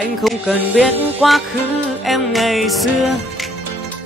anh không cần biết quá khứ em ngày xưa.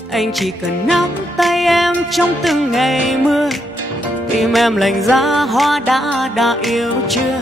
Anh chỉ cần nắm tay em trong từng ngày mưa. Tim em lành giá, hoa đã đã yêu chưa?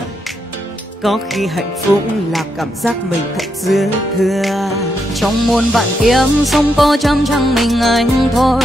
Có khi hạnh phúc là cảm giác mình thật dư thừa. Trong muôn vạn kiếm sông cô chăm chẳng mình anh thôi.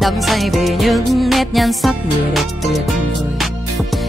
Đắm say về những nét nhan sắc người đẹp tuyệt vời.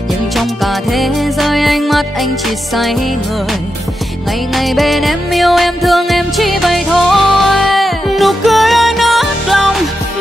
Nhưng trong cả thế giới ánh mắt anh chỉ say người ngày ngày bên em yêu em thương em chỉ vậy thôi. Nụ cười anh nát lòng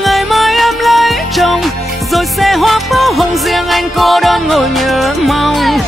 ngày mai em lấy chồng. Rồi xe hoa pháo hồng riêng anh cô đơn ngồi nhớ mong.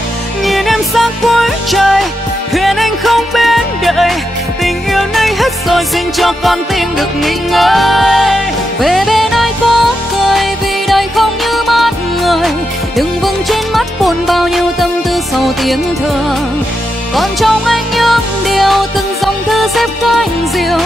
Nhìn em sang cuối trời huyền anh không bên đợi. Tình yêu nay hết rồi xin cho con tim được nghỉ ngơi. Về bên ai có cười vì đời không như mắt người. Đừng vâng trên mắt buồn bao nhiêu tâm tư sầu tiếng thương còn trong anh những điều từng dòng thư xếp cánh diều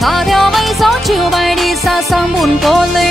thả theo mây gió chiều bay đi xa sang buồn cô liêu.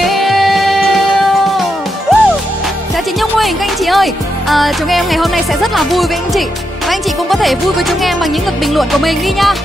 Chào chị nhung huỳnh các anh chị ơi. À, chúng em ngày hôm nay sẽ rất là vui với anh chị. Và anh chị cũng có thể vui với chúng em bằng những lượt bình luận của mình đi nhá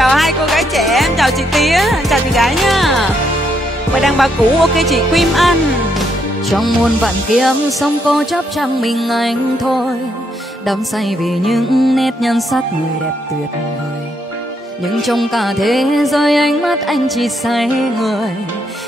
chào hai cô gái trẻ chào chị tía chào chị gái nhá bài đàn bà cũ ok chị Quim Anh trong muôn vạn kiếm sông cô chấp chẳng mình anh thôi đắm say vì những nét nhan sắc người đẹp tuyệt vời. Nhưng trong cả thế giới ánh mắt anh chỉ say người.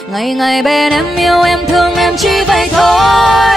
Ngày ngày bên em yêu em thương em chỉ vậy thôi.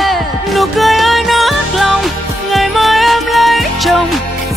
Nụ cười ai nát lòng ngày mai em lấy chồng.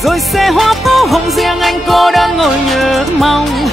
Rồi xe hoa pháo hồng riêng anh cô đang ngồi nhớ mong.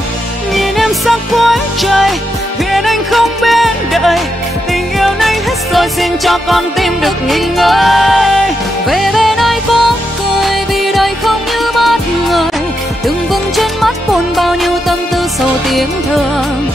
Nhìn em sang cuối trời huyền anh không bên đợi. Tình yêu nay hết rồi xin cho con tim được nghỉ ngơi. Về bên ai có cười vì đời không như mắt người. Từng vâng trên mắt buồn bao nhiêu tâm tư sầu tiếng thương.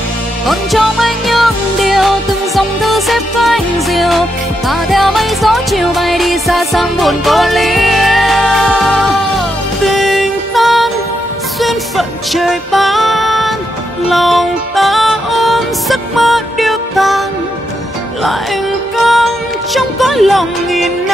Còn trong anh những điều từng dòng thư xếp cánh diều. Thả theo mây gió chiều bay đi xa xăm buồn cô liêu tình tan xuyên phận trời ban. Lòng ta ôm giấc mơ điêu tàn. Lạnh cơn trong cõi lòng nghìn năm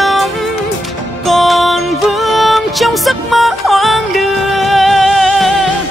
trong giấc mơ hoang đường.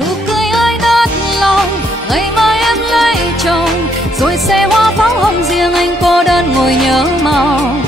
Nụ cười ai nát lòng, ngày mai em lấy chồng. Rồi xe hoa pháo hồng riêng anh cô đơn ngồi nhớ mong.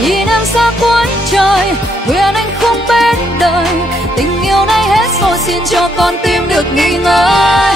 Nhìn em xa cuối trời nguyện anh không bên đời. Tình yêu này hết rồi, xin cho con tim được nghỉ ngơi.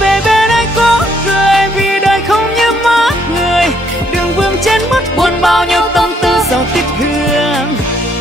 Về bên anh có cười vì đời không như mắt người. Đường vương trên mất buồn bao nhiêu tâm tư giàu tiếc thương.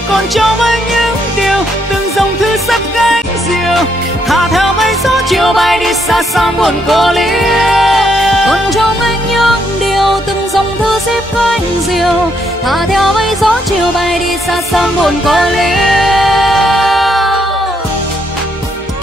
Còn cho anh nhiêu thả theo mây gió chiều bay đi xa xăm buồn cô liêu còn trong anh những điều từng dòng thư xếp cánh diều. Thả theo mây gió chiều bay đi xa xăm buồn cô liêu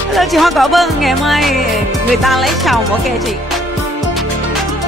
Hello chị Hoa Cỏ Vân, ngày mai người ta lấy chồng ok chị?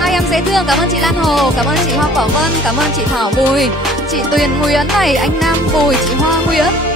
Hai em dễ thương, cảm ơn chị Lan Hồ, cảm ơn chị Hoa Cỏ Vân, cảm ơn chị Thảo Bùi Chị Tuyền Nguyễn này, anh Nam Bùi, chị Hoa Nguyễn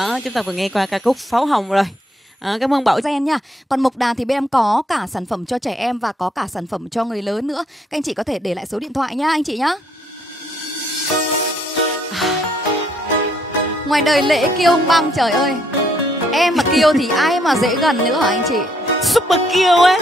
Đó, chúng ta vừa nghe qua ca khúc Pháo Hồng rồi. À, cảm ơn Bảo Gen nha. Còn Mộc Đà thì bên em có cả sản phẩm cho trẻ em và có cả sản phẩm cho người lớn nữa. Các anh chị có thể để lại số điện thoại nhá anh chị nhá. Ngoài đời lễ kiêu ông băng trời ơi. Em mà kiêu thì ai mà dễ gần nữa hả anh chị? Super kiêu ấy.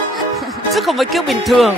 Chứ không phải kiêu bình thường.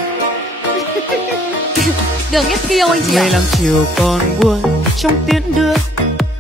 Đường biết kiêu anh chị ạ. Ngày làm chiều còn buồn trong tiễn đưa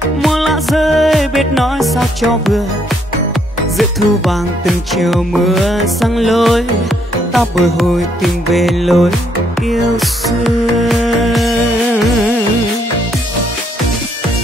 Mùa lá rơi, biết nói sao cho vừa. Giữa thu vàng từng chiều mưa sang lối, Ta bồi hồi tìm về lối yêu xưa.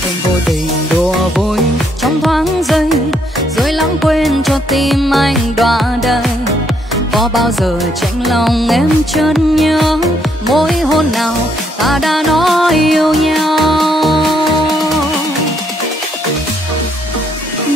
Em vô tình đùa vui trong thoáng giây, Rồi lãng quên cho tim anh đọa đầy Có bao giờ tránh lòng em chợt nhớ, Mỗi hôn nào ta đã nói yêu nhau?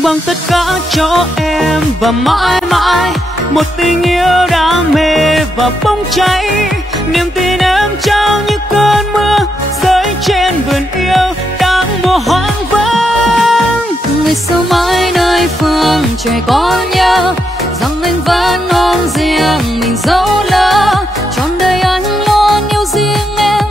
Bằng tất cả cho em. Và mãi mãi, Một tình yêu đam mê và bóng cháy. Niềm tin em trao như cơn mưa, Rơi trên vườn yêu đang mùa hoang vắng. Người sâu mãi nơi phương, trời có nhớ Rằng anh vẫn ôm riêng, mình dẫu lỡ Trọn đời anh luôn yêu riêng em,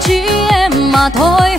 Chỉ em mà thôi.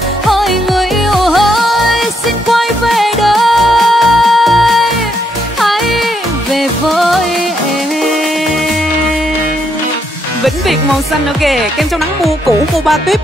Màu xanh ok. Kem chống nắng mua cũ mua ba tuyếp.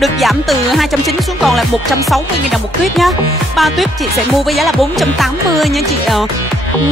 Được giảm từ 290 xuống còn là 160 000 đồng một tuyếp nhá. Ba tuyếp chị sẽ mua với giá là 480 nha chị uh,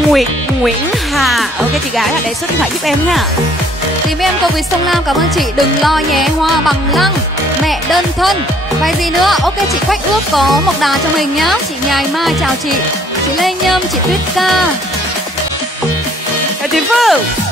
Nguyệt Nguyễn Hà. Ok chị gái để số điện thoại giúp em nha. Tìm em cô với Sông Lam cảm ơn chị. Đừng lo nhé Hoa bằng lăng Mẹ đơn thân. Bài gì nữa? Ok chị Quách ước có Mộc Đà cho mình nhá. Chị Nhài Mai chào chị. Chị Lê Nhâm Chị Tuyết Ca. Chào chị Phương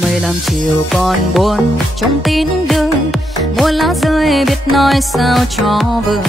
Mây làm chiều còn buồn Trong tín đường, mùa lá rơi biết nói sao cho vừa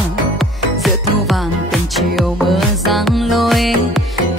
Giữa thu vàng tình chiều mưa giăng lối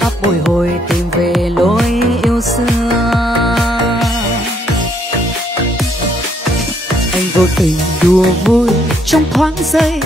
Tóc bồi hồi tìm về lối yêu xưa. Anh vô tình đùa vui trong thoáng giây.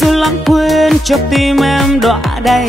Dù lãng quên cho tim em đọa đầy.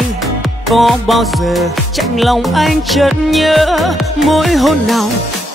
Có bao giờ chạnh lòng anh chợt nhớ Mỗi hôn nào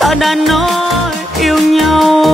ta đã nói yêu nhau.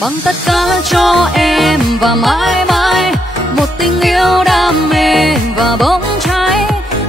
Bằng tất cả cho em và mãi mãi, một tình yêu đam mê và bỗng cháy.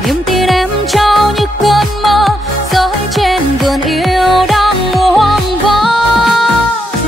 Niềm tin em trao như cơn mơ, rơi trên vườn yêu đang mùa hoang vắng.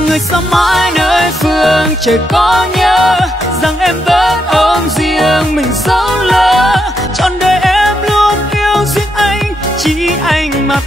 Người xa mãi nơi phương, trời có nhớ rằng em vẫn ôm riêng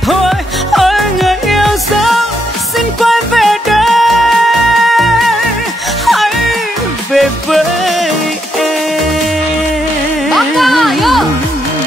thôi ơi người yêu dấu xin quay về về với em. Ba ca yo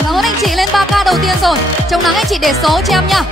cảm ơn anh chị lên ba ca đầu tiên rồi. Chống nắng anh chị để số cho em nhá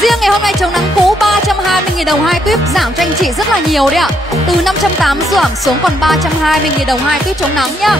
Riêng ngày hôm nay chống nắng cũ 320.000 đồng hai tuyếp giảm cho anh chị rất là nhiều đấy ạ. Từ 580 giảm xuống còn 320.000 đồng hai tuyếp chống nắng nhá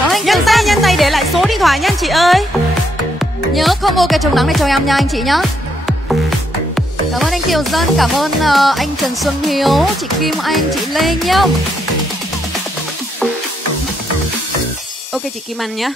Đó, anh Nhanh tay nhanh tay để lại số điện thoại nha anh chị ơi Nhớ combo cái chống nắng này cho em nha anh chị nhá. Cảm ơn anh Kiều Dân, cảm ơn uh, anh Trần Xuân Hiếu, chị Kim Anh, chị Lê Nhâm. Ok chị kim anh nhé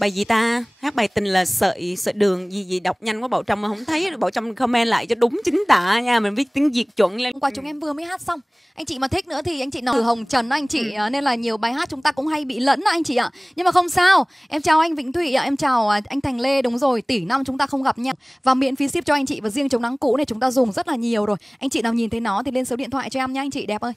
bài gì ta? Hát bài tình là sợi sợi đường gì gì đọc nhanh quá bảo trâm mà không thấy. Bảo trâm comment lại cho đúng chính tả nha mình viết tiếng việt chuẩn lên. Hôm qua chúng em vừa mới hát xong. Anh chị mà thích nữa thì anh chị nói. Từ hồng trần anh chị ừ. nên là nhiều bài hát chúng ta cũng hay bị lẫn anh chị ạ. Nhưng mà không sao. Em chào anh vĩnh thụy ạ em chào à, anh thành lê đúng rồi tỷ năm chúng ta không gặp nhau. Và miễn phí ship cho anh chị và riêng chống nắng cũ này chúng ta dùng rất là nhiều rồi. Anh chị nào nhìn thấy nó thì lên số điện thoại cho em nha anh chị đẹp ơi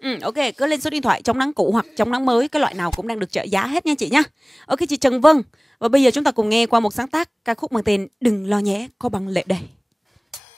Ừ, ok, cứ lên số điện thoại chống nắng cũ hoặc chống nắng mới, cái loại nào cũng đang được trợ giá hết nha chị nhá. Ok chị Trần Vân. Và bây giờ chúng ta cùng nghe qua một sáng tác ca khúc mang tên Đừng lo nhé, có bằng lệ đầy.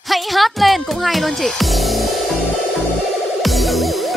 Hãy hát lên cũng hay luôn chị.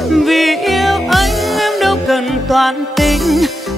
Vì yêu anh em đâu cần toàn tình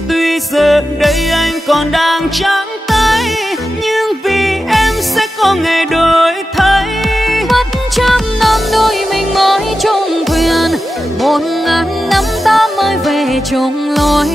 Tuy giờ đây anh còn đang trắng tay Nhưng vì em sẽ có ngày đổi thay Mất trăm năm đôi thuyền một ngàn năm ta mới về chung lối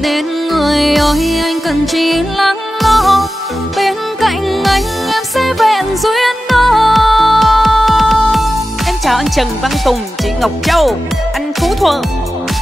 nên người ơi anh cần chỉ lắng lo. Bên cạnh anh em sẽ vẹn duyên đó em chào anh Trần Văn Tùng chị Ngọc Châu anh Phú Thuận.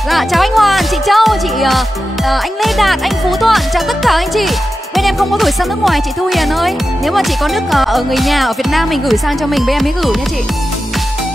Dạ chào anh Hoàn chị Châu chị uh, anh Lê Đạt anh Phú Thuận. Chào tất cả anh chị. Bên em không có gửi sang nước ngoài chị Thu Hiền ơi. Nếu mà chị có nước uh, ở người nhà ở Việt Nam mình gửi sang cho mình bên em mới gửi nha chị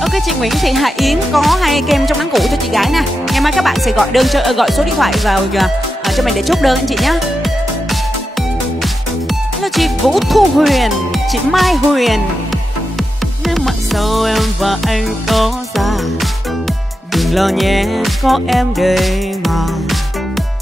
Ok chị Nguyễn Thị Hà Yến có hai kem trong nắng cũ cho chị gái nè. Ngày mai các bạn sẽ gọi đơn cho ờ, gọi số điện thoại vào à, cho mình để chốt đơn anh chị nhé. hello chị Vũ Thu Huyền, chị Mai Huyền. Nếu mà sau em và anh có ra, đừng lo nhé, có em đây mà.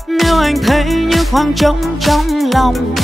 Nếu anh thấy những khoảng trống trong lòng,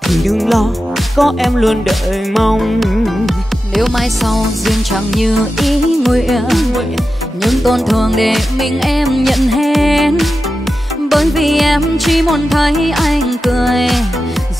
thì đừng lo, có em luôn đợi mong Yêu mai sau duyên chẳng như ý nguyện, nhưng tổn thương để mình em nhận hết bởi vì em chỉ muốn thấy anh cười,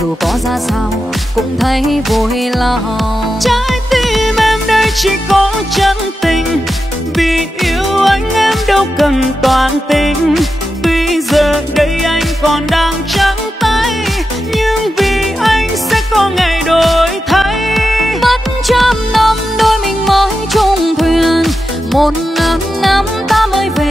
dù có ra sao cũng thấy vui lòng. Trái tim em đây chỉ có chân tình, vì yêu anh em đâu cần toàn tình. Tuy giờ đây anh còn đang trắng tay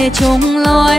về chung lối.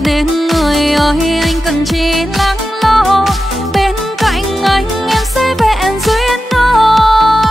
Nên người ơi anh cần chỉ lắng lo. Bên cạnh anh em sẽ vẹn duyên đó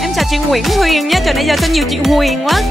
em chào chị Nguyễn Huyền nhé trời nay giờ sao nhiều chị Huyền quá.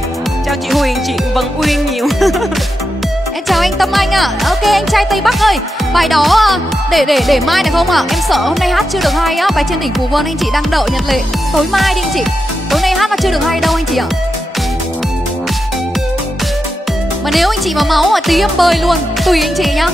Chào chị Huyền chị Vân Uyên nhiều. Chào anh tâm anh ạ. À. ok anh trai tây bắc ơi. Bài đó à, để để để mai được không ạ? À? em sợ hôm nay hát chưa được hay á. Bài trên đỉnh phù vân anh chị đang đợi nhật lệ. Tối mai đi anh chị. Tối nay hát mà chưa được hay đâu anh chị ạ mà nếu anh chị mà máu mà tí em bơi luôn tùy anh chị nhá.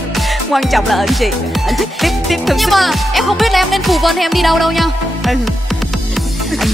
Quan trọng là anh chị. Anh chị tiếp tiếp thực nhưng mà em không biết là em lên phù vân hay em đi đâu đâu nha anh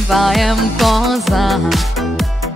và em có già.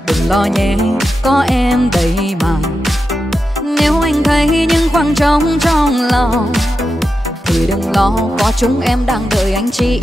Đừng lo nhé có em đây mà. Nếu anh thấy những khoảng trống trong lòng thì đừng lo có chúng em đang đợi anh chị.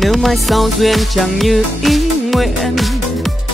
Nếu mai sau duyên chẳng như ý nguyện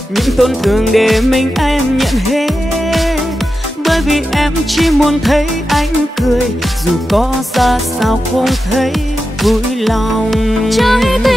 những tổn thương để mình em nhận hết ơi vì em chỉ muốn thấy anh cười. Dù có ra sao cũng thấy vui lòng. Trái tim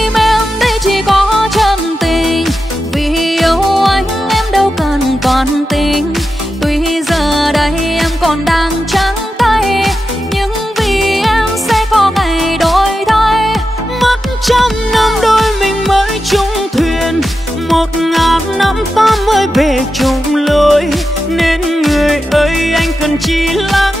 anh cần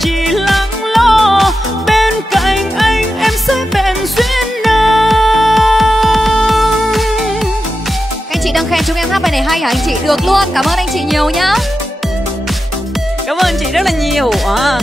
chỉ lắng lo bên cạnh anh em sẽ bền duyên nào anh chị đang khen chúng em hát bài này hay hả anh chị? Được luôn cảm ơn anh chị nhiều nhá. Cảm ơn chị rất là nhiều. À.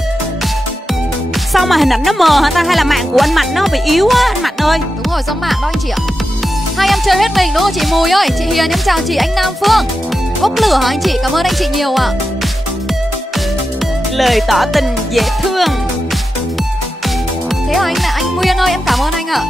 sao mà hình ảnh nó mờ hả ta? Hay là mạng của anh mạnh nó bị yếu á anh mạnh ơi? Đúng rồi do mạng đó anh chị ạ. Hai em chơi hết mình đúng không chị mùi ơi? Chị hiền em chào chị anh nam phương. Bốc lửa hả anh chị? Cảm ơn anh chị nhiều ạ. à. Lời tỏ tình dễ thương. Thế hả anh là anh nguyên ơi em cảm ơn anh ạ.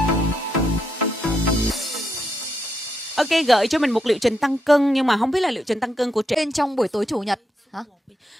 Ok gửi cho mình một liệu trình tăng cân nhưng mà không biết là liệu trình tăng cân của trẻ bên trong buổi tối chủ nhật hả?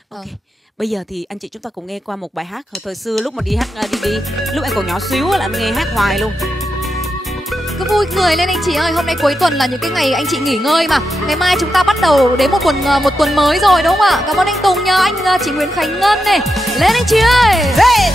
Ok ừ. bây giờ thì anh chị chúng ta cùng nghe qua một bài hát hồi thời xưa lúc mà đi hát à, đi đi lúc em còn nhỏ xíu là anh nghe hát hoài luôn cứ vui cười lên anh chị ơi. Hôm nay cuối tuần là những cái ngày anh chị nghỉ ngơi mà. Ngày mai chúng ta bắt đầu đến một tuần à, một tuần mới rồi đúng không ạ? Cảm ơn anh tùng nha anh à, chị nguyễn khánh ngân này. Lên anh chị ơi! Hey.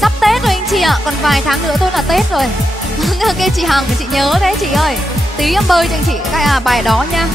sắp tết rồi anh chị ạ. Còn vài tháng nữa thôi là tết rồi. Ok chị hằng chị nhớ đấy chị ơi. Tí em bơi cho anh chị cái à, bài đó nha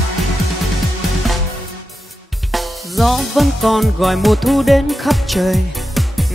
gió vẫn còn gọi mùa thu đến khắp trời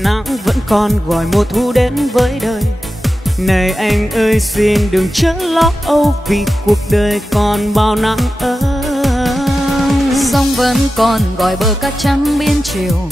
nắng vẫn còn gọi mùa thu đến với đời. Này anh ơi xin đừng chớ lo âu vì cuộc đời còn bao nắng ấm. Sông vẫn còn gọi bờ cát trắng biên chiều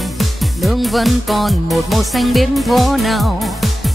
nương vẫn còn một màu xanh biến thố nào.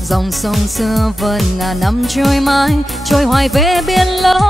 Dòng sông xưa vẫn ngàn năm trôi mãi trôi hoài về biển lớn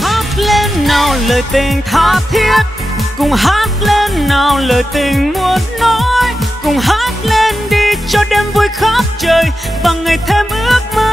hát lên nào lời tình tha thiết cùng hát lên nào lời tình muốn nói cùng hát lên đi cho đêm vui khắp trời và ngày thêm ước mơ.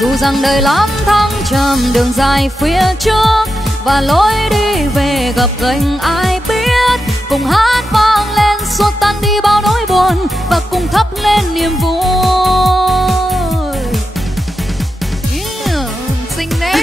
Dù rằng đời lắm thăng trầm đường dài phía trước và lối đi về gặp gành ai biết, cùng hát vang lên xua tan đi bao nỗi buồn và cùng thắp lên niềm vui.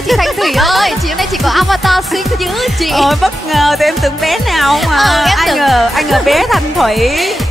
Chị thanh thủy ơi chị hôm nay chị có avatar xinh dữ chị. Ôi bất ngờ thì em tưởng bé nào mà. ờ, anh tưởng... ngờ anh ngờ bé thanh thủy.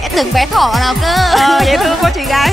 Em tưởng bé thỏ nào cơ. Ờ dễ thương quá chị gái.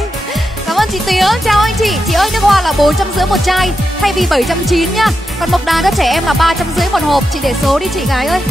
Cảm ơn chị Tía, chào anh chị. Chị ơi nước hoa là bốn trăm rưỡi một chai Thay vì bảy trăm chín nhá Còn mộc đà cho trẻ em là ba trăm rưỡi một hộp. Chị để số đi chị gái ơi.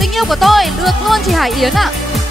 Tình yêu của tôi được luôn chị Hải Yến ạ. à.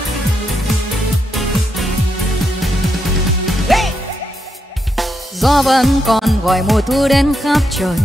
Gió vẫn còn gọi mùa thu đến khắp trời.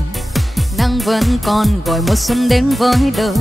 Nắng vẫn còn gọi mùa xuân đến với đời.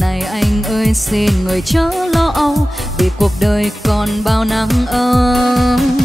Này anh ơi xin người chớ lo âu Vì cuộc đời còn bao nắng ấm.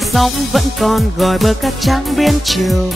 Sóng vẫn còn gọi bờ cát trắng biên chiều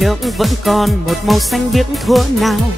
Nước vẫn còn một màu xanh biếc thua nào.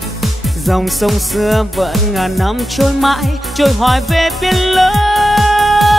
Dòng sông xưa vẫn ngàn năm trôi mãi trôi hoài về biển lớn.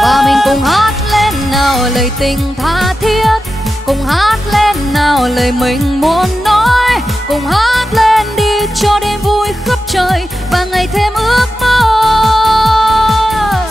Và mình cùng hát lên nào lời tình tha thiết cùng hát lên nào lời mình muốn nói. Cùng hát lên đi cho đêm vui khắp trời và ngày thêm ước mơ.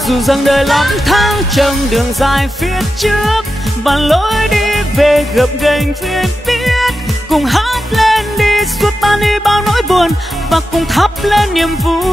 Dù rằng đời lắm tháng trong đường dài phía trước và lối đi về gập ghềnh phía biết cùng hát lên đi suốt tan đi bao nỗi buồn và cùng thắp lên niềm vui.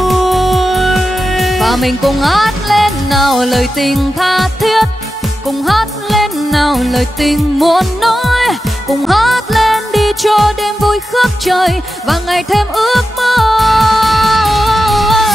Và mình cùng hát lên nào lời tình tha thiết cùng hát lên nào lời tình muốn nói. Cùng hát lên đi cho đêm vui khắp trời và ngày thêm ước mơ.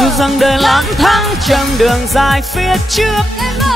Dù rằng đời lang thang trong đường dài phía trước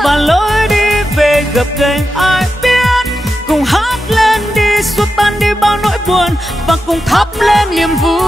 và lối đi về gập ghềnh ai biết. Cùng hát lên đi suốt tan đi bao nỗi buồn và cùng thắp lên niềm vui.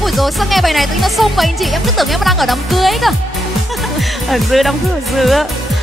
Ủa rồi sao nghe bài này tự nhiên nó sung vậy anh chị? Em cứ tưởng em đang ở đám cưới cơ Ở dưới đám cưới ở dưới.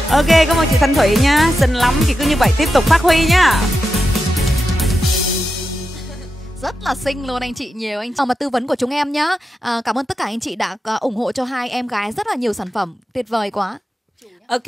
Ok cảm ơn chị Thanh Thủy nhá. Xinh lắm chị cứ như vậy tiếp tục phát huy nhá. Rất là xinh luôn anh chị nhiều anh chị. Mà tư vấn của chúng em nhá. À, cảm ơn tất cả anh chị đã uh, ủng hộ cho hai em gái rất là nhiều sản phẩm. Tuyệt vời quá. Ok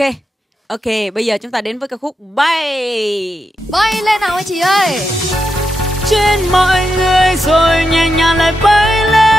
ok bây giờ chúng ta đến với ca khúc bay. Bay lên nào anh chị ơi. Trên mọi người rồi nhẹ nhàng lại bay lên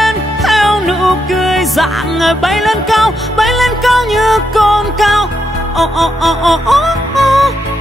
nụ cười dạng người bay lên cao bay lên cao như con cao oh, oh, oh, oh, oh,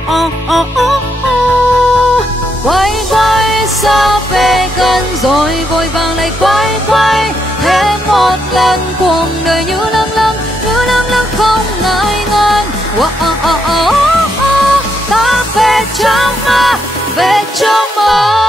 oh, oh, oh, oh. quay quay xa về gần rồi vội vàng lại quay quay thêm một lần cuộc đời như lâng lâng như lâng lâng không ngại ngần oh, oh, oh, oh, oh. ta về trong mơ về trong mơ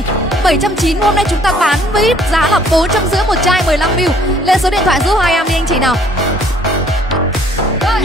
790 790 hôm nay chúng ta bán với giá là 450 một chai 15 ml Lên số điện thoại giúp hai em đi anh chị nào.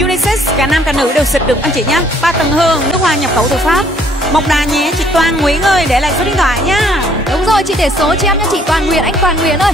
Unisex cả nam cả nữ đều xịt được anh chị nhé ba tầng hương nước hoa nhập khẩu từ Pháp. Mộc Đà nhé chị Toàn Nguyễn ơi để lại số điện thoại nhá. Đúng rồi chị để số cho em nha chị Toàn Nguyễn anh Toàn Nguyễn ơi.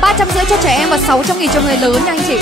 350 cho trẻ em và 600 nghìn cho người lớn nha anh chị.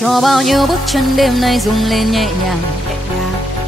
Cho bao nhiêu bước chân đêm nay rung lên nhẹ nhàng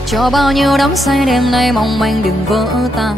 cho bao nhiêu đắm say đêm nay mong manh đừng vỡ tan.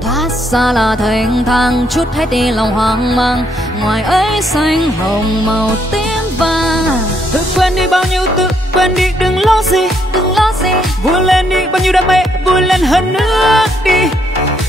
Thoát ra là thành thang chút hết đi lòng hoang mang. Ngoài ấy xanh hồng màu tím vàng. Thôi quên đi bao nhiêu tự quên đi đừng lo gì. Đừng lo gì. Vui lên đi bao nhiêu đam mê vui lên hơn nữa đi.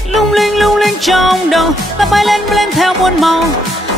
Lung linh lung linh trong đầu ta bay lên bay lên theo muôn màu.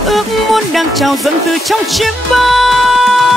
Ước muốn đang trào dâng từ trong chiếm bao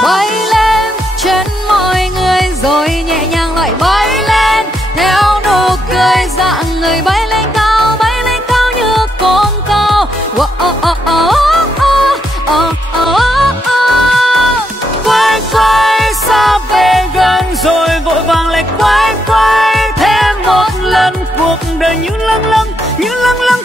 bay lên trên mọi người rồi nhẹ nhàng lại bay lên. Theo nụ cười dạng người bay lên cao bay lên cao như con cao. Oh, oh, oh, oh, oh, oh, oh, oh. quay quay xa về gần rồi vội vàng lại quay quay. Thêm một lần cuộc đời như lăng lăng như lăng lăng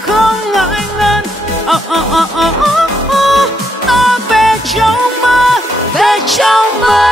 không ngại ngần. Oh, oh, oh, oh, oh. Trong mơ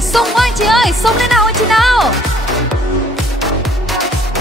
Sung quá anh chị ơi, sung lên nào anh chị nào?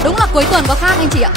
Đúng là cuối tuần có khác anh chị ạ.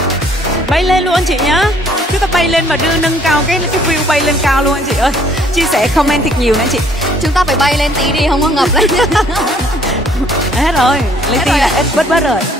Bay lên luôn anh chị nhá. Chúng ta bay lên và đưa nâng cao cái cái view bay lên cao luôn anh chị ơi. Chia sẻ comment thật nhiều nữa anh chị. Chúng ta phải bay lên tí đi, không có ngập lên. Hết rồi, lấy tí là hết bớt bớt rồi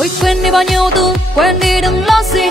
Thôi quên đi bao nhiêu tư, quên đi đừng lo gì.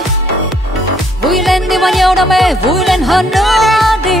Vui lên đi bao nhiêu đam mê, vui lên hơn nữa đi.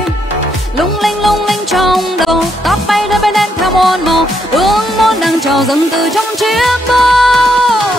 Lung linh lung linh trong đầu, tóc bay lên bay lên theo muôn màu. Ước muốn đang trào dâng từ trong chiếc mơ.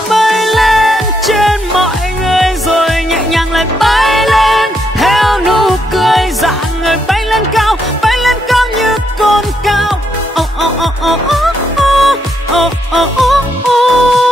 Bay lên trên mọi người rồi nhẹ nhàng lại bay lên. Theo nụ cười dạng người bay lên cao, bay lên cao như con cao. Oh oh oh oh oh oh oh oh oh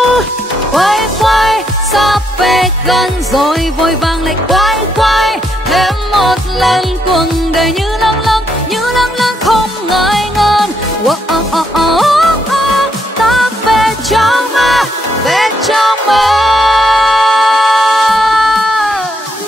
quay quay sắp về gần rồi vội vàng lại quay quay thêm một lần cuồng đời như lăng lăng như lăng lăng không ngại ngần. Oh, oh, oh, oh, oh, ta về trong mơ về trong mơ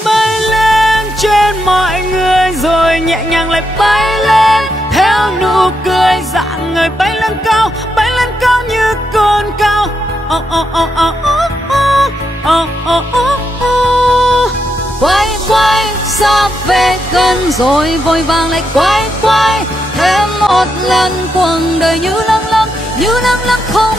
bay lên trên mọi người rồi nhẹ nhàng lại bay lên. Theo nụ cười dạng người bay lên cao bay lên cao như cồn cao oh, oh, oh, oh, oh oh, oh, oh, oh, oh. quay quay sắp về gần rồi vội vàng lại quay quay thêm một lần cuồng đời như lăng lăng như lăng lăng không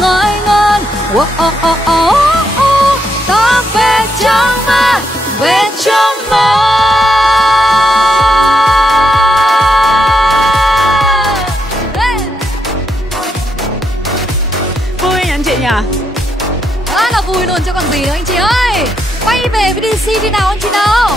ngại ngần oh, oh, oh, oh, oh. ta về trong mơ về trong mơ gì nữa anh chị ơi. Quay về với DC đi nào anh chị nào.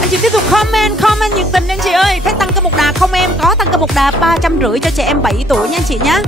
Anh chị tiếp tục comment comment nhiệt tình anh chị ơi. Thấy tăng cơ một đà không em? Có tăng cơ một đà ba trăm rưỡi cho trẻ em 7 tuổi nha anh chị nhé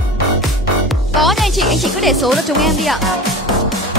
Có nha anh chị, anh chị cứ để số cho chúng em đi ạ.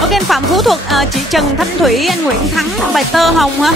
Ok anh phạm phú thuật à, chị trần thanh thủy anh nguyễn thắng bài tơ hồng hả?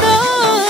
Tơ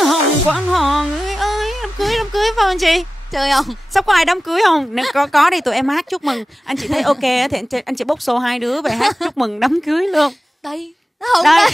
hồng của anh hò ơi đám cưới đám cưới phải không chị Chơi không? sắp có ai đám cưới không? Nếu có có đi tụi em hát chúc mừng. Anh chị thấy ok thì anh chị, anh chị bốc số hai đứa về hát chúc mừng đám cưới luôn. Đây không đây.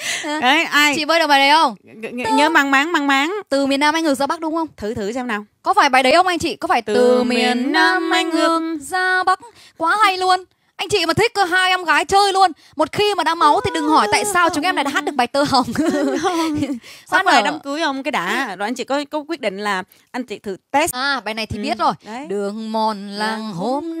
đây. Đấy ai? Chị bơi được bài đấy không? G- g- nhớ mang máng mang máng. Từ miền Nam anh ngược ra Bắc đúng không? thử thử xem nào. Có phải bài đấy không anh chị? Có phải Từ từ, miền Nam anh ngược ra Bắc? Quá hay luôn anh chị mà thích cơ hai em gái chơi luôn Một khi mà đã máu thì đừng hỏi tại sao chúng em lại hát được bài tơ hồng ai nở. đám cưới không cái đã rồi anh chị có có quyết định là anh chị thử test À bài này thì Ừ, biết rồi đấy. Đường mòn làng Làng hôm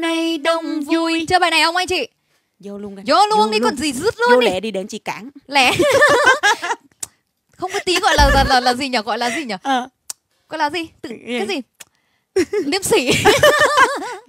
nay đông vui Chơi bài này không anh chị? vô luôn Vô luôn đi còn gì vô luôn đi lẹ đi anh chị cản Lẻ Không có tí gọi là là, là, là gì nhỉ? Gọi là gì nhỉ? ờ Gọi là gì? Tự, Gì? cái gì? Liêm sỉ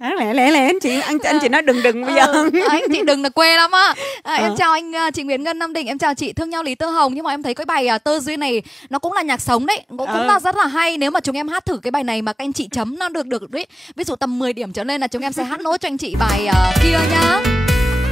à, lẹ lẹ lẹ anh chị anh anh chị nói đừng đừng bây giờ. Ờ, anh chị đừng là quê lắm á. À, em Ờ. chào anh à, chị Nguyễn Ngân Nam Định em chào chị thương nhau Lý Tơ Hồng. Nhưng mà em thấy cái bài à, tơ duyên này nó cũng là nhạc sống đấy cũng, cũng Ờ. là rất là hay. Nếu mà chúng em hát thử cái bài này mà các anh chị chấm nó được được đấy. Ví dụ tầm 10 điểm trở lên là chúng em sẽ hát nốt cho anh chị bài à, kia nhá.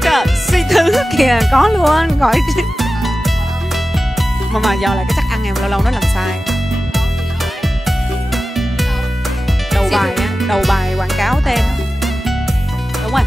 Trời, suy thứ kìa có luôn. Gọi mà mà do là cái chắc ăn em lâu lâu nó làm sai đầu bài á đầu bài quảng cáo tên đúng rồi.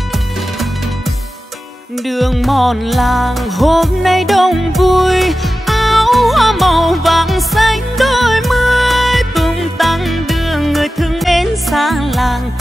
Đường mòn làng hôm nay đông vui áo hoa màu vàng xanh đôi mươi tung tăng đưa người thương đến xa làng.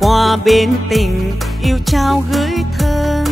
Qua bên tình yêu trao gửi thân.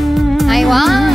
Hay quá.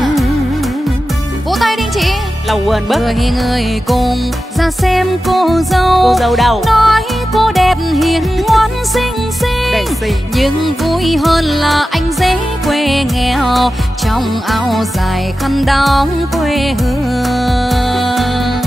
vỗ tay đi chị. Lâu quên bớt. Người người cùng ra xem cô dâu. Cô dâu đâu nói cô đẹp hiền ngoan xinh xinh. Nhưng vui hơn là anh dễ quê nghèo. Trong áo dài khăn đóng quê hương.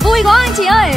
Vui quá anh chị ơi.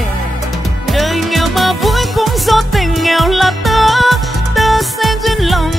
Đời nghèo mà vui cũng do tình nghèo là tớ. Tớ sẽ duyên lòng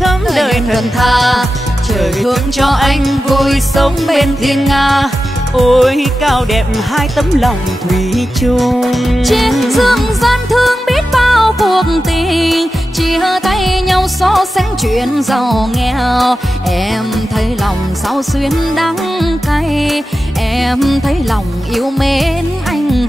thấm đời thật tha trời thương cho anh vui sống bên thiên nga ôi cao đẹp hai tấm lòng thủy chung. Trên dương gian thương biết bao cuộc tình chia tay nhau so sánh chuyện giàu nghèo. Em thấy lòng sao xuyên đắng cay em thấy lòng yêu mến anh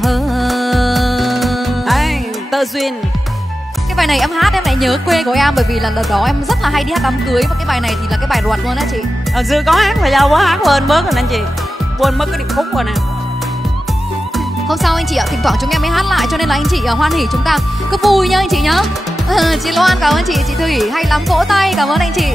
hơn. Đấy, tơ duyên. Cái bài này em hát em lại nhớ quê của em bởi vì là lần đó em rất là hay đi hát đám cưới và cái bài này thì là cái bài ruột luôn á chị. Hồi xưa có hát mà đâu có hát quên bớt rồi anh chị quên mất cái điệp khúc rồi nè Không sao anh chị ạ, thỉnh thoảng chúng em mới hát lại cho nên là anh chị à, hoan hỉ chúng ta cứ vui nhá anh chị nhá. Ừ, chị Loan cảm ơn chị, chị Thủy hay lắm vỗ tay, cảm ơn anh chị.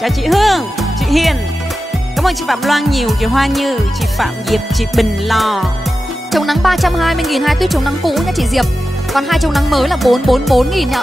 chào chị hương chị hiền cảm ơn chị phạm loan nhiều chị hoa như chị phạm diệp chị bình lò Chống nắng 320 nghìn hai tuyết chống nắng cũ nha chị Diệp. Còn hai chống nắng mới là 444 nghìn nhá.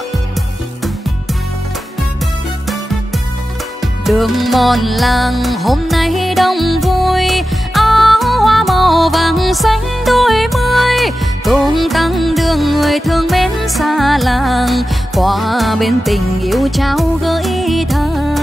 Đường mòn làng hôm nay đông vui màu vàng xanh đôi mươi tôn tăng đưa người thương mến xa làng, Qua bên tình yêu trao gửi thân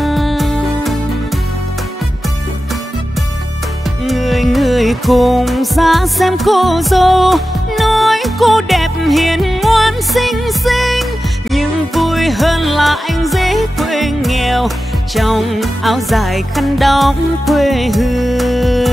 người người cùng ra xem cô dâu, nói cô đẹp hiền ngoan xinh xinh, nhưng vui hơn là anh dễ quê nghèo, trong áo dài khăn đóng quê hương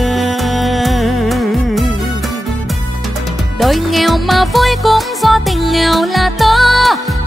tôi nghèo mà vui cũng do tình nghèo là tớ.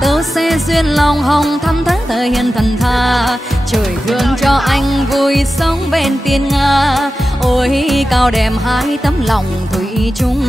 Tớ sẽ duyên lòng hồng thăm tháng thời hiền thần tha Trời thương cho anh vui sống bên tiên Nga. Ôi, cao đẹp hai tấm lòng thủy chung.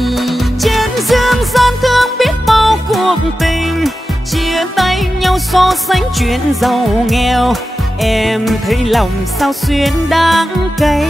Trên dương gian thương biết bao cuộc tình. Chia tay nhau so sánh chuyện giàu nghèo. Em thấy lòng sao xuyên đáng cay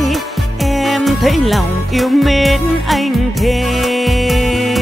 em thấy lòng yêu mến anh thêm.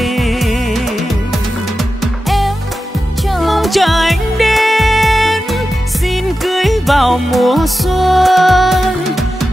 chờ anh đến. Xin cưới vào mùa xuân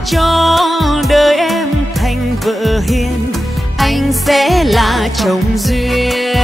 cho đời em thành vợ hiền. Anh sẽ là chồng duyên.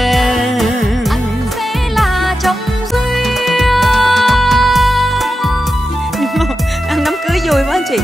Ăn đám cưới vui quá chị.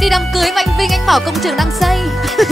Đi đám cưới anh vinh anh bảo công trường đang xây.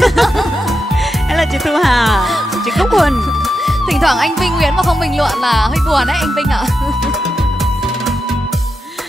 Hay là chị thu hà. Chị cúc huỳnh thỉnh thoảng anh vinh nguyễn mà không bình luận là hơi buồn đấy anh vinh ạ.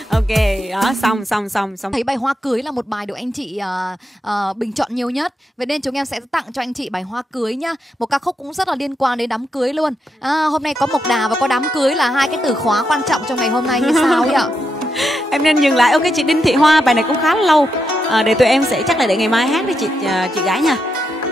Ok đó xong xong xong xong. Thấy bài hoa cưới là một bài được anh chị uh, uh, bình chọn nhiều nhất. Vậy nên chúng em sẽ tặng cho anh chị bài hoa cưới nhá. Một ca khúc cũng rất là liên quan đến đám cưới luôn. À, hôm nay có mộc đà và có đám cưới là hai cái từ khóa quan trọng trong ngày hôm nay như sao ấy ạ. Em nên dừng lại. Ok chị đinh thị hoa bài này cũng khá là lâu. À, để tụi em sẽ chắc là để ngày mai hát với chị uh, chị gái nha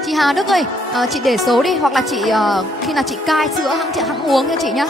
chị Hà Đức ơi à, chị để số đi hoặc là chị uh, khi nào chị cai sữa hãng chị hãng uống nha chị nhá.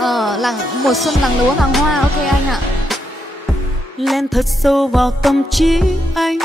À, làng mùa xuân làng lúa làng hoa ok anh ạ. Lên thật sâu vào tâm trí anh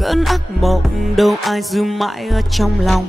cơn ác mộng đâu ai giữ mãi ở trong lòng.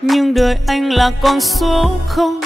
Nhưng đời anh là con số không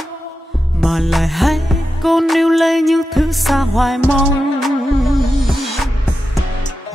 mà lại hay cô níu lấy những thứ xa hoài mong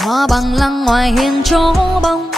hoa bằng lăng ngoài hiên chỗ bông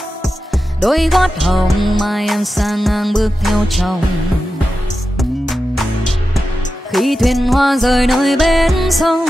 đôi gót hồng mai em sang ngang bước theo chồng. Khi thuyền hoa rời nơi bên sông,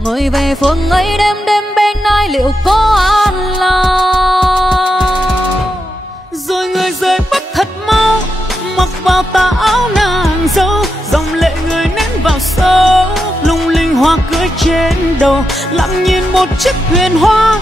ngồi về phương ấy đêm đêm bên ai liệu có an lòng? Rồi người rời mất thật mau, mặc vào tà áo nàng dâu, dòng lệ người nén vào sâu, lung linh hoa cười trên đầu, lặng nhìn một chiếc thuyền hoa.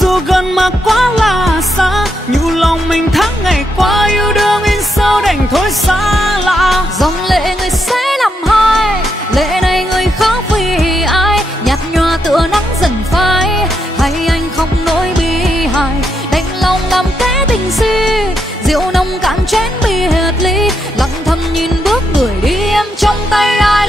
Dù gần mà quá là xa nhu lòng mình tháng ngày qua yêu đương in sâu đành thôi xa lạ. Dòng lệ người sẽ làm hai, lệ này người khóc vì ai? Nhạt nhòa tựa nắng dần phai, hay anh không nỗi bi hài? Đành lòng làm kẻ tình si, rượu nồng cạn chén biệt ly lặng thầm nhìn bước người đi, em trong tay ai,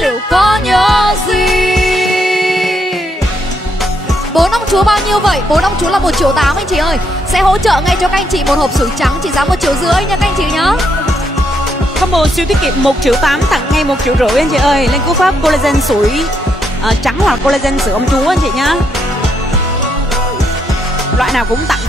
liệu có nhớ gì? Bốn ông chúa bao nhiêu vậy? Bốn ông chúa là một triệu tám anh chị ơi. Sẽ hỗ trợ ngay cho các anh chị một hộp sủi trắng chỉ giá một triệu rưỡi nha các anh chị nhá. Combo siêu tiết kiệm 1 triệu 8 tặng ngay 1 triệu rưỡi anh chị ơi. Lên cú pháp collagen sủi uh, trắng hoặc collagen sữa ông chúa anh chị nhá. Loại nào cũng tặng.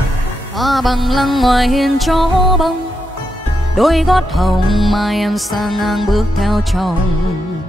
Hoa bằng lăng ngoài hiên chỗ bông đôi gót hồng mai em sang ngang bước theo chồng.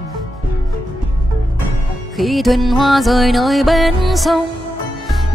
Khi thuyền hoa rời nơi bên sông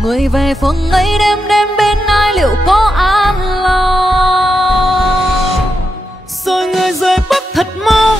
người về phương ấy đêm đêm bên ai liệu có an lòng? Rồi người rời bước thật mau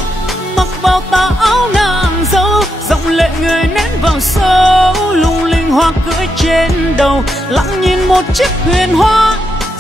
mặc vào tà áo nàng dâu giọng lệ người nén vào sâu lung linh hoa cưỡi trên đầu lặng nhìn một chiếc thuyền hoa.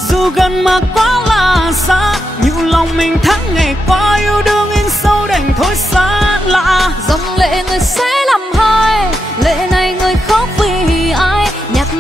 Dù gần mà quá là xa nhiều lòng mình tháng ngày qua yêu đương in sâu đành thôi xa lạ. Dòng lệ người sẽ làm hai lệ này người khóc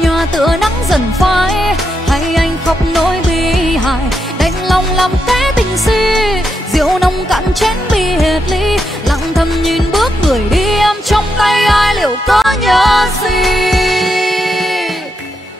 nhòa tựa nắng dần phai. Hay anh khóc nỗi bi hài, đành lòng làm kẻ tình si. Rượu nồng cạn chén bi hệt ly, lặng thầm nhìn bước người đi. Em trong tay ai, liệu có nhớ gì?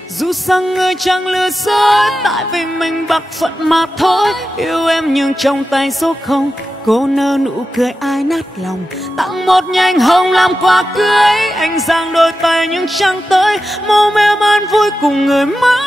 Dù sang người chẳng lừa dối, tại vì mình bạc phận mà thôi. Yêu em nhưng trong tay số không cô nơ nụ cười ai nát lòng. Tặng một nhành hồng làm quà cưới. Anh giang đôi tay nhưng chẳng tới. Màu mê man vui cùng người mới.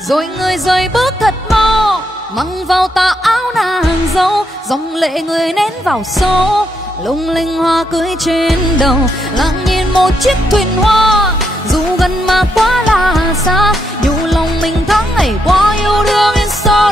Rồi người rời bước thật mau mang vào tà áo nàng dâu. Dòng lệ người nén vào số lung linh hoa cưới trên đầu. Lặng nhìn một chiếc thuyền hoa, dù gần mà quá là xa. Nhu lòng mình tháng ngày qua yêu đương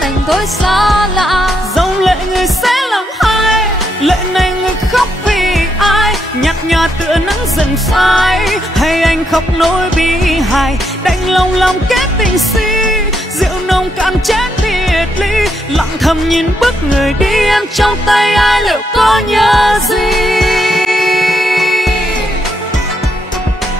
đành thôi xa lạ. Dòng lệ người sẽ làm hai lệ này người khóc vì ai? Nhạt nhòa tựa nắng dần phai hay anh khóc nỗi bi hài? Đành lòng lòng kết tình si rượu nồng cạn chén biệt ly. Lặng thầm nhìn bước người đi em trong tay ai liệu có nhớ gì?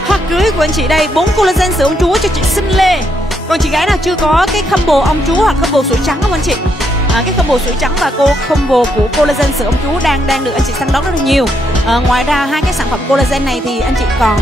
Hoa cưới của anh chị đây bốn collagen sữa ông chúa cho chị xinh lê còn chị gái nào chưa có cái combo ông chú hoặc combo sủi trắng không anh chị? À, cái combo sủi trắng và cô combo của collagen sữa ông chú đang đang được anh chị săn đón rất là nhiều. À, ngoài ra hai cái sản phẩm collagen này thì anh chị còn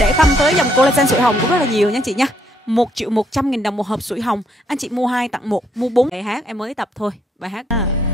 để tâm tới dòng collagen sủi hồng cũng rất là nhiều nha chị nha. 1 triệu 100 nghìn đồng một hộp sủi hồng. Anh chị mua hai tặng một Mua bốn. Bài hát em mới tập thôi Bài hát. à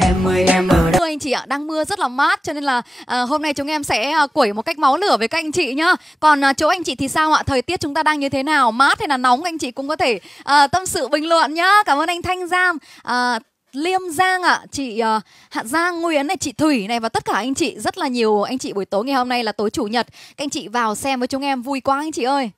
em ơi em ở đâu? Anh chị ạ đang mưa rất là mát cho nên là à, hôm nay chúng em sẽ à, quẩy một cách máu lửa với các anh chị nhá. Còn à, chỗ anh chị thì sao ạ? Thời tiết chúng ta đang như thế nào? Mát hay là nóng? Anh chị cũng có thể à, tâm sự bình luận nhá. Cảm ơn anh thanh giang. À, Liêm Giang ạ, à, chị uh, Hạ Giang, Nguyên này, chị Thủy này và tất cả anh chị rất là nhiều anh chị buổi tối ngày hôm nay là tối chủ nhật. Các anh chị vào xem với chúng em vui quá anh chị ơi.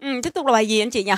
Ừ, tiếp tục là bài gì anh chị nhỉ?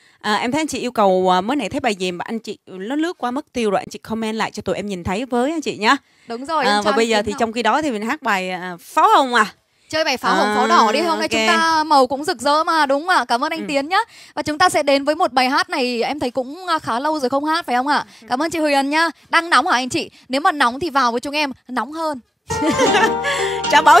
À, em thấy anh chị yêu cầu à, mới nãy thấy bài gì mà anh chị nó lướt qua mất tiêu rồi anh chị comment lại cho tụi em nhìn thấy với anh chị nhá. Đúng rồi. À, và bây giờ thì trong khi đó thì mình hát bài à, pháo hồng à chơi bài pháo hồng à, pháo đỏ đi hôm nay okay. chúng ta màu cũng rực rỡ mà đúng không ạ cảm ơn anh ừ. tiến nhá và chúng ta sẽ đến với một bài hát này em thấy cũng à, khá lâu rồi không hát phải không ạ cảm ơn chị huyền nhá đang nóng hả anh chị nếu mà nóng thì vào với chúng em nóng hơn chào bảo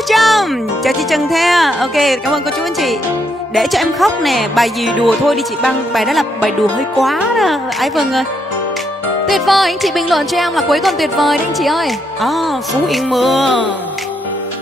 trâm chào chị trần the ok cảm ơn cô chú anh chị. Để cho em khóc nè bài gì đùa thôi đi chị băng. Bài đó là bài đùa hơi quá đó ái vâng ơi. Tuyệt vời anh chị bình luận cho em là cuối tuần tuyệt vời đấy anh chị ơi. À, phú yên mưa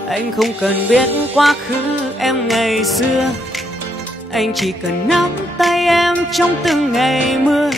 anh không cần biết quá khứ em ngày xưa. Anh chỉ cần nắm tay em trong từng ngày mưa.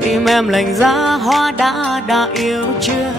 Tim em lạnh giá hoa đã đã yêu chưa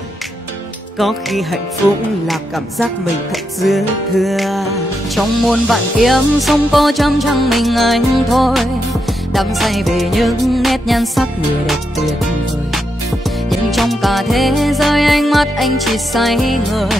có khi hạnh phúc là cảm giác mình thật dư thừa. Trong muôn vạn kiếm sông cô chăm trăng mình anh thôi. Đắm say về những nét nhan sắc người đẹp tuyệt vời. Nhưng trong cả thế giới ánh mắt anh chỉ say người.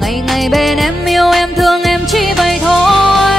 Ngày ngày bên em yêu em thương em chỉ vậy thôi.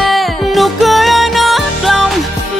Nụ cười anh nát lòng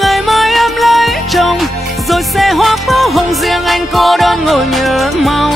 ngày mai em lấy chồng. Rồi xe hoa pháo hồng riêng anh cô đơn ngồi nhớ mong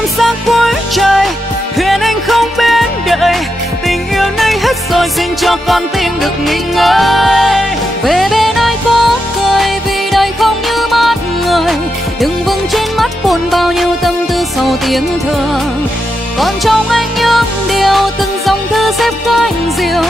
em sang cuối trời. Huyền anh không bên đợi. Tình yêu nay hết rồi, xin cho con tim được nghỉ ngơi. Về bên ai có cười, vì đời không như mắt người. Đừng vững trên mắt buồn bao nhiêu tâm tư sầu tiếng thương còn trong anh những điều, từng dòng thư xếp cánh diều.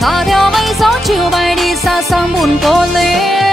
Thả theo mây gió chiều bay đi xa sang buồn cô liêu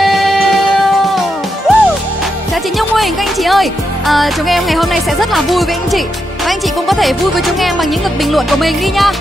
chị nhung huỳnh các anh chị ơi. À, chúng em ngày hôm nay sẽ rất là vui với anh chị. Và anh chị cũng có thể vui với chúng em bằng những lượt bình luận của mình đi nhá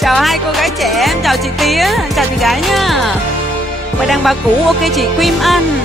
chào hai cô gái trẻ chào chị tía chào chị gái nhá bài đàn bà cũ ok chị Quim Anh.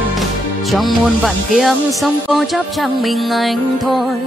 Trong muôn vạn kiếm sông cô chấp chẳng mình anh thôi.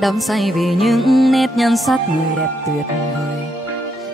Đắm say vì những nét nhan sắc người đẹp tuyệt vời.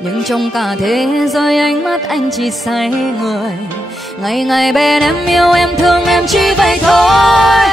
Nhưng trong cả thế giới ánh mắt anh chỉ say người ngày ngày bên em yêu em thương em chỉ vậy thôi.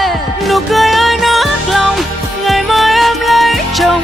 Nụ cười ai nát lòng ngày mai em lấy chồng.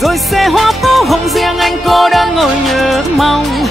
Rồi xe hoa pháo hồng riêng anh cô đang ngồi nhớ mong.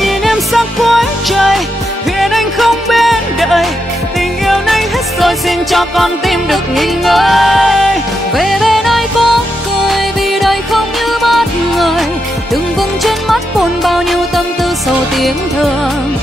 Nhìn em sang cuối trời huyền anh không bên đợi tình yêu nay hết rồi xin cho con tim được nghỉ ngơi. Về bên ai có cười vì đời không như mắt người đừng vâng trên mắt buồn bao nhiêu tâm tư sầu tiếng thương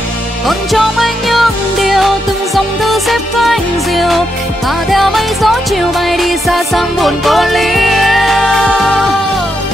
trong anh những điều từng dòng thư xếp cánh diều. Thả theo mây gió chiều bay đi xa xăm buồn cô liêu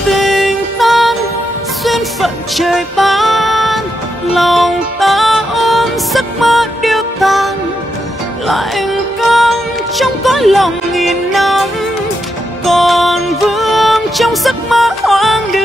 tình tan xuyên phận trời ban, lòng ta ôm giấc mơ điêu tan lạnh căng trong cõi lòng nghìn năm, còn vương trong giấc mơ hoang đường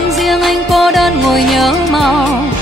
hồng riêng anh cô đơn ngồi nhớ mong.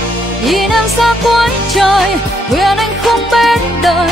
Nhìn em xa cuối trời nguyện anh không bên đời.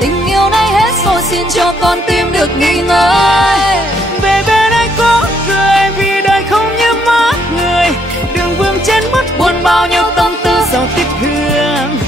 Tình yêu này hết rồi xin cho con tim được nghỉ ngơi. Về bên anh có cười vì đời không như mắt người. Đường vương trên mắt buồn bao nhiêu tâm tư giàu tiếc thương.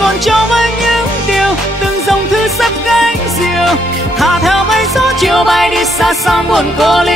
Còn trong anh những điều từng dòng thư sắp cánh diều. Thả theo mây gió chiều bay đi xa xăm buồn cô liêu.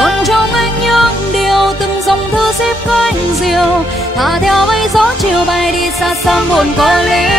Còn trong anh những cánh diều thả theo mây gió chiều bay đi xa xăm buồn cô liêu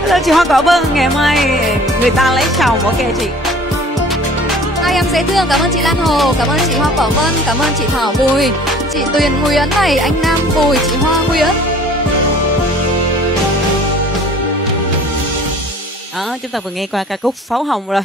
Hello chị Hoa Cỏ Vân Ngày mai người ta lấy chồng Ok chị? Hai em dễ thương Cảm ơn chị Lan Hồ Cảm ơn chị Hoa Cỏ Vân Cảm ơn chị Thảo Bùi Chị Tuyền Nguyễn này Anh Nam Bùi Chị Hoa Nguyễn Đó, chúng ta vừa nghe qua ca khúc Pháo Hồng rồi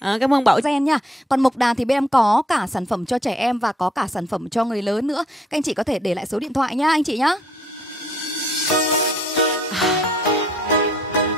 À, cảm ơn Bảo Gen nha. Còn Mộc Đà thì bên em có cả sản phẩm cho trẻ em và có cả sản phẩm cho người lớn nữa. Các anh chị có thể để lại số điện thoại nhá anh chị nhá.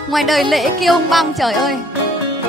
Ngoài đời lễ kiêu ông băng trời ơi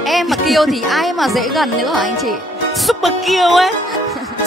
Em mà kiêu thì ai mà dễ gần nữa hả anh chị Super kiêu ấy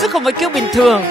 Chứ không phải kiêu bình thường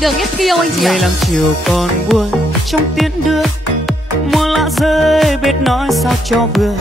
đường ít kiêu anh chị ạ làm chiều còn buồn trong tiễn đưa mùa lá rơi biết nói sao cho vừa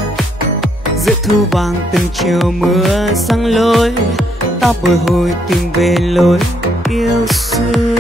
giữa thu vàng từng chiều mưa sang lối, ta bồi hồi tìm về lối yêu xưa.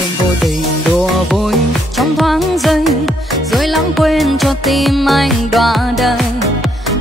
Em vô tình đùa vui trong thoáng giây, rồi lãng quên cho tim anh đọa đầy.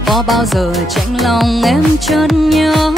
Có bao giờ tranh lòng em chợt nhớ,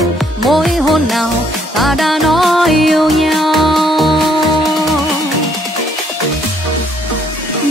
mỗi hôn nào ta đã nói yêu nhau?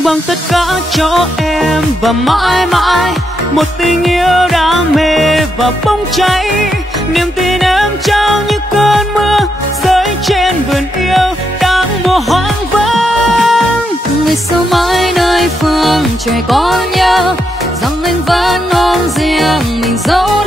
Bằng tất cả cho em. Và mãi mãi, một tình yêu đam mê và bóng cháy. Niềm tin em trao như cơn mưa, rơi trên vườn yêu đang mùa hoang vắng. Người sâu mãi nơi phương trời có nhớ rằng anh vẫn ôm riêng, mình dẫu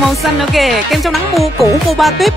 màu xanh ok kem chống nắng mua cũ mua ba tuyếp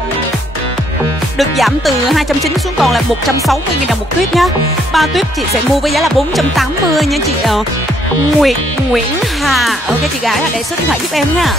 được giảm từ 290 xuống còn là 160 000 đồng một tuyếp nhá. Ba tuyếp chị sẽ mua với giá là 480 nha chị uh, Nguyệt Nguyễn Hà. Ok chị gái để số điện thoại giúp em nha.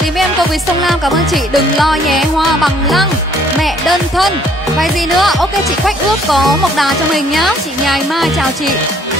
Tìm em cô với sông Lam cảm ơn chị. Đừng lo nhé hoa bằng lăng. Mẹ đơn thân. Bài gì nữa? Ok chị khách ước có mộc đà cho mình nhá. Chị Nhài Mai chào chị.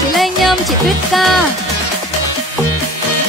Chị Lê Nhâm, chị Tuyết Ca.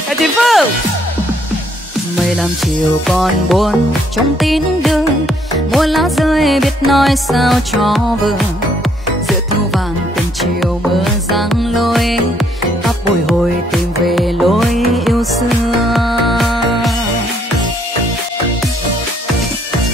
Chào chị Phương mây làm chiều còn buồn trong tín đường, mùa lá rơi biết nói sao cho vừa giữa thu vàng từng chiều mưa giăng lối tóc bồi hồi tìm về lối yêu xưa.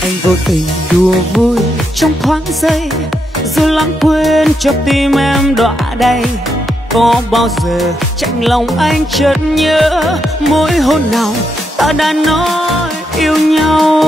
Anh vô tình đùa vui trong thoáng giây dù lãng quên cho tim em đọa đầy. Có bao giờ chạnh lòng anh chợt nhớ mỗi hôn nào ta đã nói yêu nhau.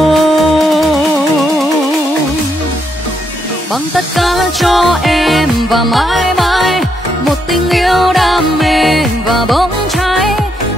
Bằng tất cả cho em và mãi mãi, một tình yêu đam mê và bỗng cháy.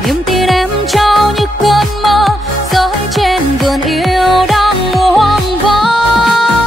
Niềm tin em trao như cơn mơ, rơi trên vườn yêu đang mùa hoang vắng.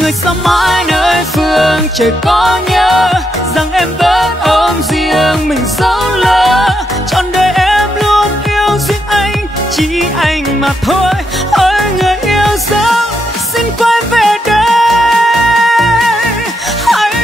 Người xa mãi nơi phương trời có nhớ rằng em vẫn ôm riêng mình dấu lỡ, trọn đời anh mà thôi. Ôi người yêu dấu xin quay về đây. Hãy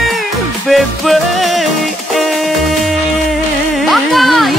về với em. Ba ca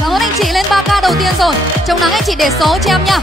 cảm ơn anh chị lên ba ca đầu tiên rồi. Chống nắng anh chị để số cho em nhá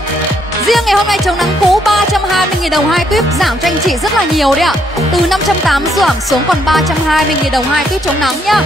Riêng ngày hôm nay chống nắng cũ 320.000 đồng hai tuyếp giảm cho anh chị rất là nhiều đấy ạ. Từ 580 giảm xuống còn 320.000 đồng hai tuyếp chống nắng nhá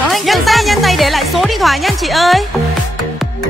Đó, anh Nhanh tay nhanh tay để lại số điện thoại nha anh chị ơi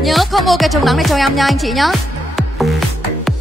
Nhớ combo cái chống nắng này cho em nha anh chị nhá.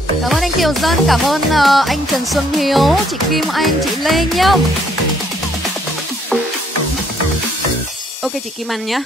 Cảm ơn anh Kiều Dân, cảm ơn uh, anh Trần Xuân Hiếu, chị Kim Anh, chị Lê Nhâm. Ok chị Kim Anh nhé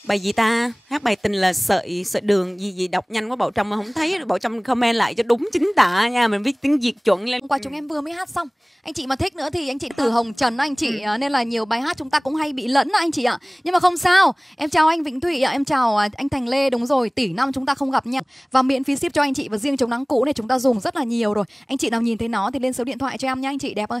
bài gì ta? Hát bài tình là sợi sợi đường gì gì đọc nhanh quá bảo trâm mà không thấy. Bảo trâm comment lại cho đúng chính tả nha mình viết tiếng việt chuẩn lên. Hôm qua chúng em vừa mới hát xong. Anh chị mà thích nữa thì anh chị từ hồng trần anh chị ừ. nên là nhiều bài hát chúng ta cũng hay bị lẫn anh chị ạ. Nhưng mà không sao. Em chào anh vĩnh thụy ạ em chào à, anh thành lê đúng rồi tỷ năm chúng ta không gặp nhau. Và miễn phí ship cho anh chị và riêng chống nắng cũ này chúng ta dùng rất là nhiều rồi. Anh chị nào nhìn thấy nó thì lên số điện thoại cho em nha anh chị đẹp ơi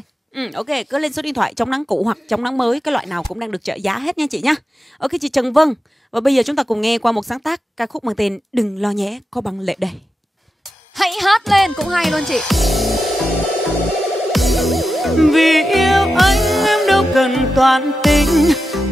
Ừ, ok, cứ lên số điện thoại chống nắng cũ hoặc chống nắng mới, cái loại nào cũng đang được trợ giá hết nha chị nhá. Ok chị Trần Vân. Và bây giờ chúng ta cùng nghe qua một sáng tác ca khúc mang tên Đừng lo nhé, có bằng lệ đầy. Hãy hát lên cũng hay luôn chị. Vì yêu anh em đâu cần toàn tình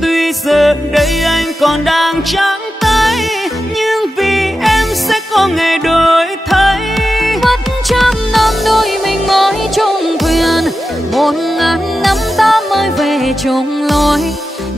Tuy giờ đây anh còn đang trắng tay Nhưng vì em sẽ có ngày đổi thay Mất trăm năm đôi mình Một ngàn năm ta mới về chung lối.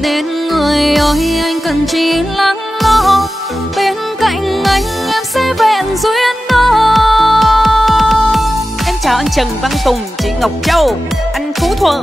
Nên người ơi anh cần chỉ lắng lo. Bên cạnh anh em sẽ vẹn duyên đó em chào anh Trần Văn Tùng chị Ngọc Châu. Anh Phú Thuận.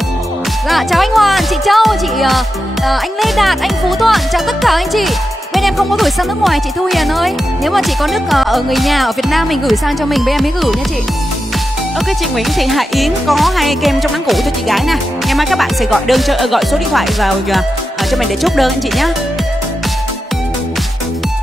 Dạ chào anh Hoàn chị Châu chị uh, anh Lê Đạt anh Phú Thuận. Chào tất cả anh chị. Bên em không có gửi sang nước ngoài chị Thu Hiền ơi. Nếu mà chị có nước uh, ở người nhà ở Việt Nam mình gửi sang cho mình bên em mới gửi nha chị Ok chị Nguyễn Thị Hải Yến có hai kem trong nắng cũ cho chị gái nè Ngày mai các bạn sẽ gọi đơn cho ờ, gọi số điện thoại vào à, cho mình để chốt đơn anh chị nhé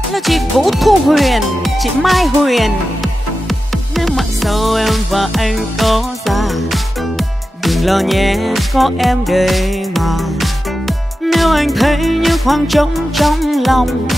Hello chị Vũ Thu Huyền Chị Mai Huyền. Nếu mà sau em và anh có ra đừng lo nhé có em đây mà. Nếu anh thấy những khoảng trống trong lòng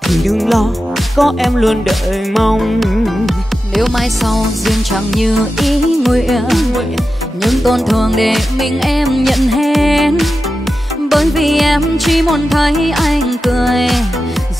thì đừng lo có em luôn đợi mong. Yêu mai sau duyên chẳng như ý nguyện những tổn thương để mình em nhận hết bởi vì em chỉ muốn thấy anh cười,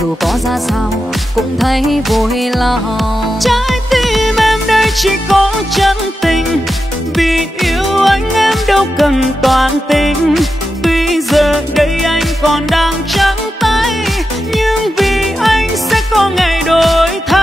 dù có ra sao cũng thấy vui lòng. Trái tim em đây chỉ có chân tình, vì yêu anh em đâu cần toàn tình. Tuy giờ đây anh còn đang trắng tay, nhưng vì anh sẽ có ngày đổi thay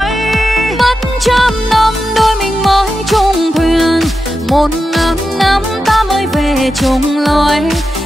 năm năm đôi mình mới chung thuyền. Một năm năm ta mới về chung lối.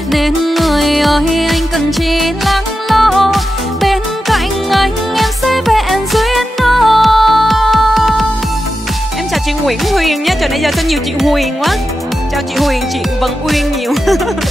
Nên người ơi, anh cần chỉ lắng lo. Bên cạnh anh, em sẽ vẹn duyên đó em chào chị Nguyễn Huyền nhé trời nãy giờ sao nhiều chị Huyền quá. Chào chị Huyền, chị Vân Uyên nhiều.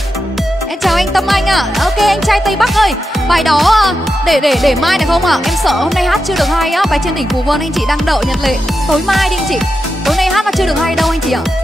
Tâm Anh ạ. À. ok anh trai Tây Bắc ơi. Bài đó à, để để để mai được không ạ? À? em sợ hôm nay hát chưa được hay á. Bài trên đỉnh Phù Vân anh chị đang đợi nhận lệ. Tối mai đi anh chị. Tối nay hát mà chưa được hay đâu anh chị ạ. À?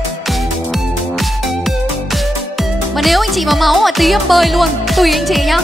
mà nếu anh chị mà máu mà tí em bơi luôn tùy anh chị nhá.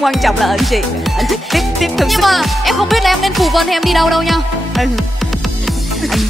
Quan trọng là anh chị. Anh chị tiếp tiếp thực nhưng mà em không biết là em lên phù vân hay em đi đâu đâu nha anh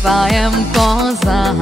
và em có ra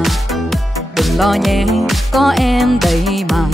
đừng lo nhé có em đây mà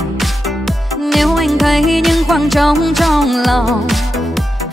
nếu anh thấy những khoảng trống trong lòng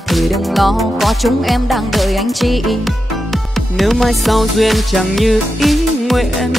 thì đừng lo có chúng em đang đợi anh chị. Nếu mai sau duyên chẳng như ý nguyện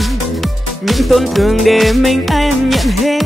những tổn thương để mình em nhận hết.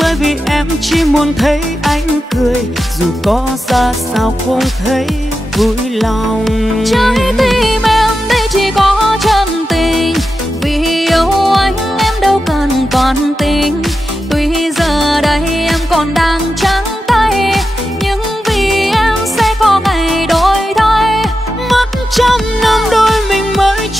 Bởi vì em chỉ muốn thấy anh cười dù có ra sao cũng thấy vui lòng. Trái tim em đây chỉ có chân tình vì yêu anh em đâu cần toàn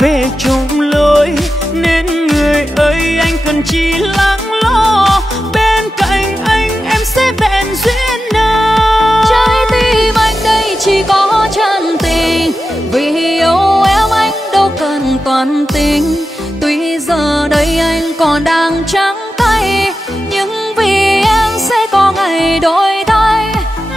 về chung lối nên người ơi anh cần chỉ lắng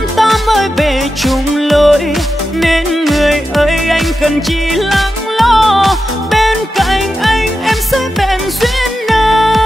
năm ta mới về chung lối. Nên người ơi anh cần chỉ lắng lo. Bên cạnh anh em sẽ vẹn duyên nào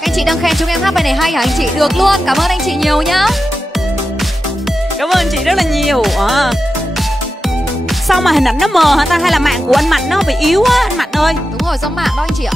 anh chị đang khen chúng em hát bài này hay hả anh chị? Được luôn cảm ơn anh chị nhiều nhá. Cảm ơn chị rất là nhiều. À. sao mà hình ảnh nó mờ hả ta? Hay là mạng của anh mạnh nó bị yếu á anh mạnh ơi? Đúng rồi do mạng đó anh chị ạ.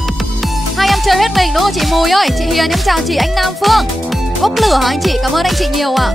Hai em chơi hết mình đúng không chị? Mùi ơi chị hiền em chào chị anh nam phương bốc lửa hả anh chị? Cảm ơn anh chị nhiều ạ.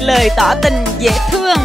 Lời tỏ tình dễ thương.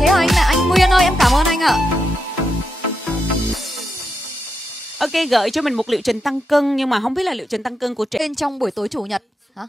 Thế hả anh là anh nguyên ơi em cảm ơn anh ạ. Ok gửi cho mình một liệu trình tăng cân nhưng mà không biết là liệu trình tăng cân của trẻ bên trong buổi tối chủ nhật hả?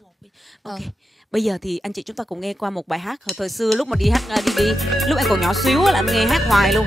Ok ừ. bây giờ thì anh chị chúng ta cùng nghe qua một bài hát hồi thời xưa lúc mà đi hát à, đi đi lúc anh còn nhỏ xíu là anh nghe hát hoài luôn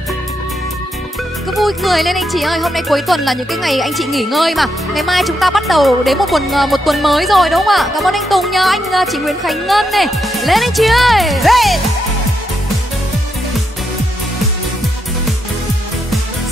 cứ vui cười lên anh chị ơi hôm nay cuối tuần là những cái ngày anh chị nghỉ ngơi mà. Ngày mai chúng ta bắt đầu đến một tuần à, một tuần mới rồi đúng không ạ? Cảm ơn anh tùng nha anh à, chị nguyễn khánh ngân này. Lên anh chị ơi! Hey.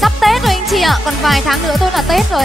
sắp tết rồi anh chị ạ còn vài tháng nữa thôi là tết rồi.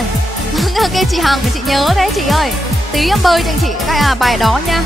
Ok chị hằng chị nhớ đấy chị ơi. Tí em bơi cho anh chị cái à, bài đó nha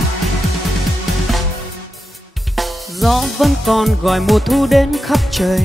gió vẫn còn gọi mùa thu đến khắp trời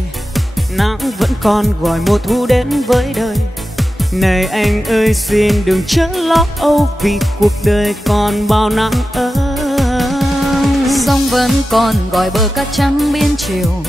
nắng vẫn còn gọi mùa thu đến với đời. Này anh ơi xin đừng chớ lo âu vì cuộc đời còn bao nắng ấm. Sông vẫn còn gọi bờ cát trắng biên chiều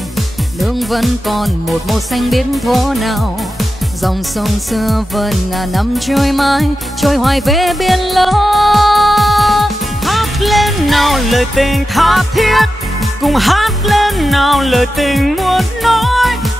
nương vẫn còn một màu xanh biến thố nào. Dòng sông xưa vẫn ngàn năm trôi mãi trôi hoài về biển lớn hát lên nào lời tình tha thiết cùng hát lên nào lời tình muốn nói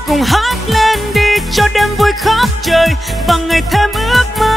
cùng hát lên đi cho đêm vui khắp trời và ngày thêm ước mơ.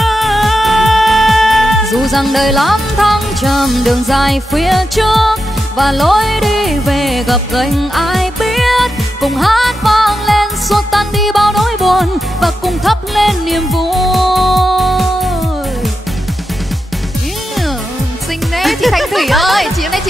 Dù rằng đời lắm thăng trầm đường dài phía trước và lối đi về gặp gành ai biết, cùng hát vang lên xua tan đi bao nỗi buồn và cùng thắp lên niềm vui.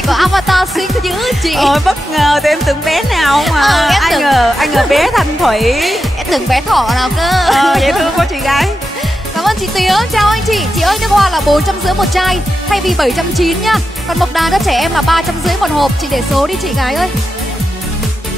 Có avatar xinh dữ chị. Ôi bất ngờ thì em tưởng bé nào mà. ờ, em ai tưởng... ngờ ai ngờ bé thanh thủy. Em tưởng bé thỏ nào cơ. Ờ dễ thương quá chị gái. Cảm ơn chị Tía, chào anh chị. Chị ơi nước hoa là bốn trăm rưỡi một chai Thay vì bảy trăm chín nhá Còn mộc đà cho trẻ em là ba trăm rưỡi một hộp. Chị để số đi chị gái ơi.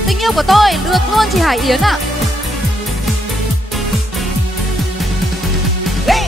Tình yêu của tôi được luôn chị Hải Yến ạ. À.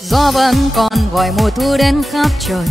Gió vẫn còn gọi mùa thu đến khắp trời.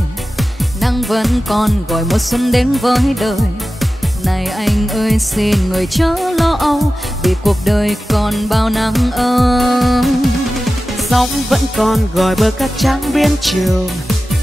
Nắng vẫn còn gọi mùa xuân đến với đời. Này anh ơi xin người chớ lo âu Vì cuộc đời còn bao nắng ấm. Sóng vẫn còn gọi bờ cát trắng biên chiều.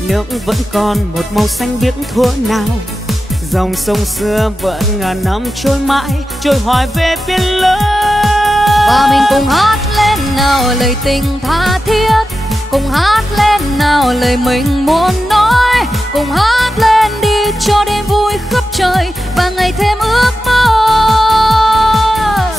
Nước vẫn còn một màu xanh biếc thuở nào. Dòng sông xưa vẫn ngàn năm trôi mãi Trôi hoài về biển lớn. Và mình cùng hát lên nào lời tình tha thiết Cùng hát lên lời mình muốn nói. Cùng hát lên đi cho đêm vui khắp trời Và ngày thêm ước mơ.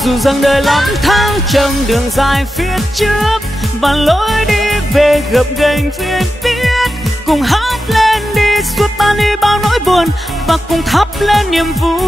Dù rằng đời lắm tháng trong đường dài phía trước Và lối đi về gập ghềnh phía biết Cùng hát lên đi suốt tan đi bao nỗi buồn Và cùng thắp lên niềm vui.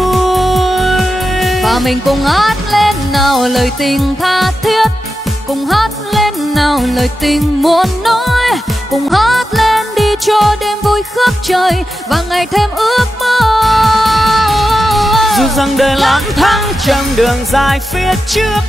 Và mình cùng hát lên nào lời tình tha thiết. Cùng hát lên nào lời tình muốn nói Cùng hát lên đi cho đêm vui khắp trời Và ngày thêm ước mơ. Dù rằng đời lang thang trong đường dài phía trước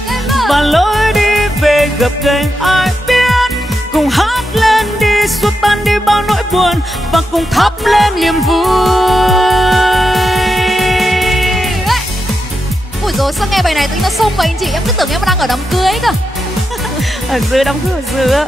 Và lối đi về gập ghềnh ai biết. Cùng hát lên đi suốt tan đi bao nỗi buồn Và cùng thắp lên niềm vui. Ui rồi sao nghe bài này tự nhiên nó sung vậy anh chị? Em cứ tưởng em đang ở đám cưới cơ. Ở dưới đám cưới ở dưới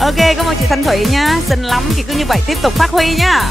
Ok cảm ơn chị Thanh Thủy nhá. Xinh lắm chị cứ như vậy tiếp tục phát huy nhá.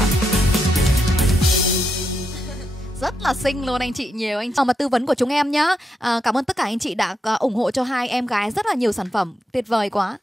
Rất là xinh luôn anh chị nhiều anh chị. Mà tư vấn của chúng em nhá. À, cảm ơn tất cả anh chị đã uh, ủng hộ cho hai em gái rất là nhiều sản phẩm. Tuyệt vời quá.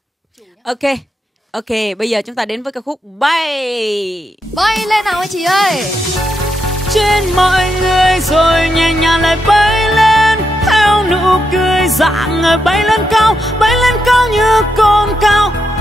Ok ok bây giờ chúng ta đến với ca khúc bay. Bay lên nào anh chị ơi. Trên mọi người rồi nhẹ nhàng lại bay lên. Theo nụ cười dạng người bay lên cao bay lên cao như con cao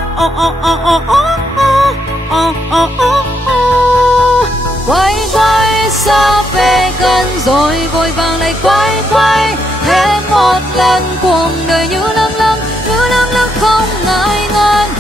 quay quay xa về gần rồi vội vàng lại quay quay. Thêm một lần cuộc đời như lâng lâng như lâng lâng không ngại ngần.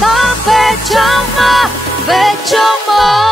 Ta về trong mơ về trong mơ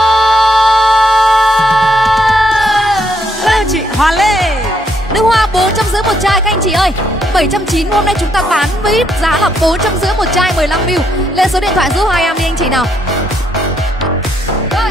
chị Hòa Lê. Đức Hoa bốn trăm rưỡi một chai các anh chị ơi. 790 hôm nay chúng ta bán với giá là 450 một chai 15ml Lên số điện thoại giúp hai em đi anh chị nào.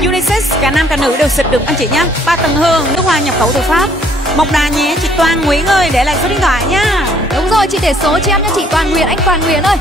Unisex cả nam cả nữ đều xịt được anh chị nhé ba tầng hương nước hoa nhập khẩu từ Pháp. Mộc Đà nhé chị Toàn Nguyễn ơi để lại số điện thoại nhá. Đúng rồi chị để số cho em nha chị Toàn Nguyễn anh Toàn Nguyễn ơi.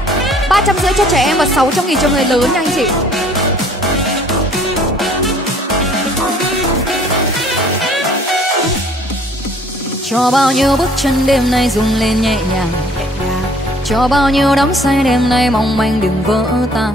350 cho trẻ em và 600 nghìn cho người lớn nha anh chị Cho bao nhiêu bước chân đêm nay rung lên nhẹ nhàng Cho bao nhiêu đắm say đêm nay mong manh đừng vỡ tan.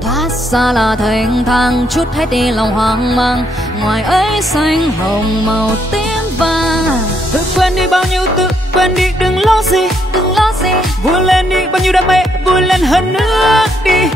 Thoát ra là thành thang chút hết đi lòng hoang mang. Ngoài ấy xanh hồng màu tím vàng. Thôi quên đi bao nhiêu tự quên đi đừng lo gì. Đừng lo gì. Vui lên đi bao nhiêu đam mê vui lên hơn nữa đi.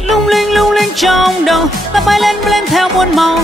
Lung linh lung linh trong đầu Ta bay lên bay lên theo muôn màu.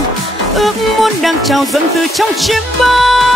Ước muốn đang trào dâng từ trong chiếm bao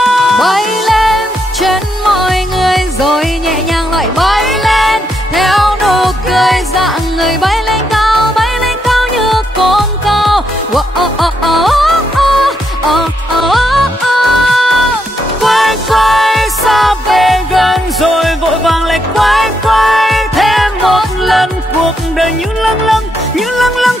bay lên trên mọi người rồi nhẹ nhàng lại bay lên theo nụ cười dạng người bay lên cao bay lên cao như con cao oh, oh, oh, oh, oh, oh, oh, oh. quay quay xa về gần rồi vội vàng lại quay quay thêm một lần cuộc đời như lăng lăng như lăng lăng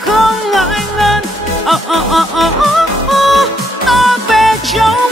không ngại ngần oh, oh, oh, oh, oh, oh. ta về oh, oh,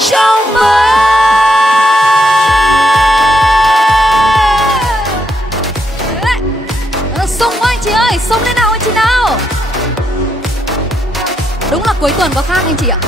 trong mơ quá anh chị ơi, sung lên nào anh chị nào? Đúng là cuối tuần có khác anh chị ạ.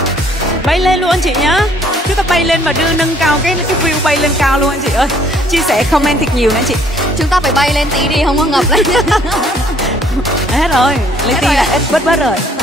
Bay lên luôn anh chị nhá. Chúng ta bay lên và đưa nâng cao cái cái view bay lên cao luôn anh chị ơi. Chia sẻ comment thật nhiều nữa anh chị. Chúng ta phải bay lên tí đi, không có ngập lên. Hết rồi, lấy tí là hết bớt bớt rồi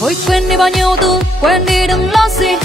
Thôi quên đi bao nhiêu tư, quên đi đừng lo gì.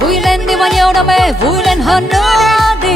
Vui lên đi bao nhiêu đam mê vui lên hơn nữa đi.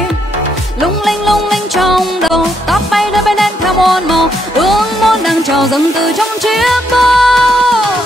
Lung linh lung linh trong đầu tóc bay lên bay lên theo muôn màu. Ước muốn đang trào dâng từ trong chiếc mơ.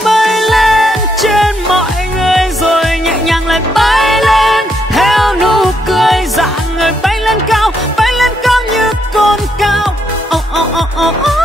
Bay lên trên mọi người rồi nhẹ nhàng lại bay lên. Theo nụ cười dạng người bay lên cao bay lên cao như con cao. Oh, oh, oh, oh, oh,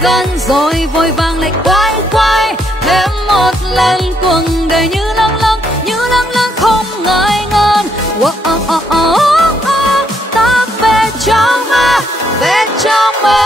gan rồi vội vàng lại quay quay thêm một lần cuồng đời như lâng lăng như lâng lăng không ngại ngần. Oh, oh, oh, oh, oh, ta về trong mơ về trong mơ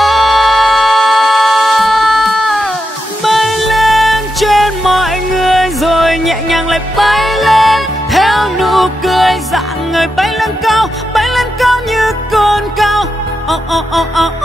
bay lên trên mọi người rồi nhẹ nhàng lại bay lên theo nụ cười dạng người bay lên cao bay lên cao như cồn cao. Oh, oh, oh, oh, oh,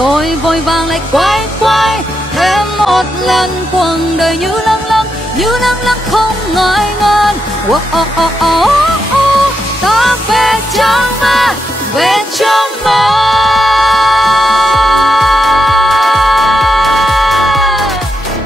rồi vội vàng lại quay quay. Thêm một lần cuộc đời như lâng lâng như lâng lâng không ngại ngần. Oh, oh, oh, oh, oh. ta về trong mơ về trong mơ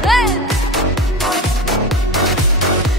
Hey!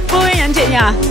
vui anh chị nhỉ?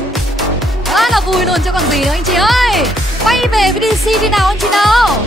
Quá là vui luôn chứ còn gì nữa anh chị ơi. Quay về với DC đi nào anh chị nào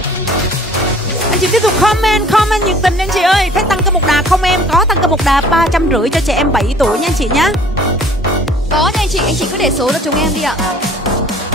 tiếp tục comment, comment nhiệt tình anh chị ơi Thấy tăng cơ một đà không em? Có tăng cơ một đà ba trăm rưỡi cho trẻ em 7 tuổi nha anh chị nhé Có nha anh chị, anh chị cứ để số cho chúng em đi ạ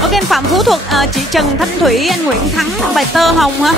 Ok anh Phạm Phú Thuật, à, chị Trần Thanh Thủy, anh Nguyễn Thắng, bài Tơ Hồng hả?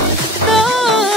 Tơ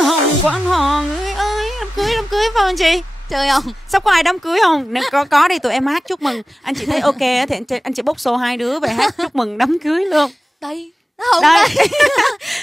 Hồng anh Hò ơi ơi, đám cưới, đám cưới phải không chị? Chơi không? Sắp có ai đám cưới không? Nếu có có đi tụi em hát chúc mừng. Anh chị thấy ok thì anh chị, anh chị bốc số hai đứa về hát chúc mừng đám cưới luôn. Đây không Đây.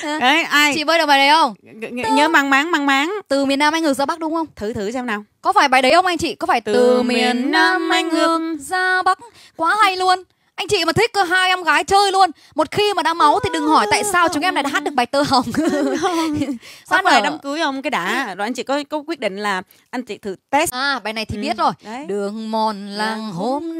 Đấy, ai Chị bơi được bài đấy không? G- g- nhớ mang máng mang máng. Từ miền Nam anh ngược ra Bắc đúng không? Thử thử xem nào. Có phải bài đấy không anh chị? Có phải từ, Từ miền Nam anh ngược ra Bắc Quá hay luôn anh chị mà thích cơ hai em gái chơi luôn Một khi mà đã máu thì đừng hỏi tại sao chúng em lại hát được bài tơ hồng ai nở. đám cưới không cái đã. Rồi anh chị có có quyết định là anh chị thử test À bài này thì Ừ, biết rồi đấy. Đường mòn Làng hôm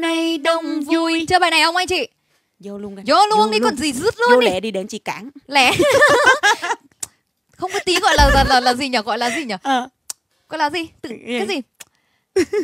nay đông vui Chơi bài này không anh chị? Vô luôn. Vô luôn đi còn gì Vô luôn đi lẹ đi anh chị cản. Lẻ Không có tí gọi là là, là, là gì nhỉ? Gọi là gì nhỉ? Ờ. Gọi là gì? Tự, cái gì?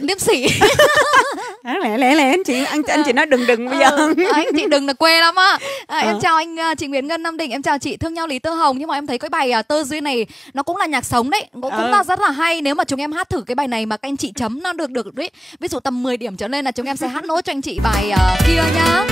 Liêm sỉ À, lẹ lẹ lẹ anh chị anh anh chị nói đừng đừng bây giờ. Ờ, anh chị đừng là quê lắm á à, em Ờ. chào anh à, chị Nguyễn Ngân Nam Định em chào chị thương nhau Lý Tơ Hồng nhưng mà em thấy cái bài à, tơ duyên này nó cũng là nhạc sống đấy cũng, cũng Ờ. là rất là hay nếu mà chúng em hát thử cái bài này mà các anh chị chấm nó được được đấy ví dụ tầm 10 điểm trở lên là chúng em sẽ hát nốt cho anh chị bài à, kia nhá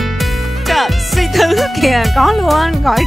Trời, suy thứ kìa có luôn gọi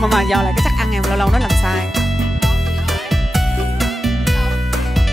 mà mà do là cái chắc ăn em lâu lâu nó làm sai.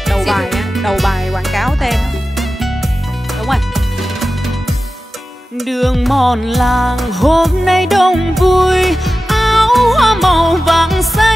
Đầu bài á đầu bài quảng cáo tên. Đúng rồi. Đường mòn làng hôm nay đông vui áo hoa màu vàng xanh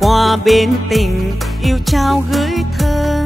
qua bên tình yêu trao gửi thân.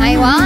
Hay quá.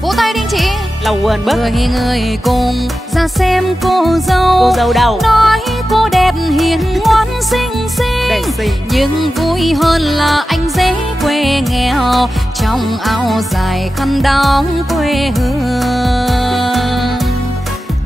vỗ tay đi chị. Lâu quên bớt. Người người cùng ra xem cô dâu. Cô dâu đâu nói cô đẹp hiền ngoan xinh xinh. Xinh. nhưng vui hơn là anh dễ quê nghèo. Trong áo dài khăn đóng quê hương.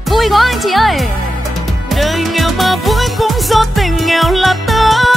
Vui quá anh chị ơi. Đời nghèo mà vui cũng do tình nghèo là tớ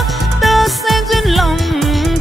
sẽ duyên lòng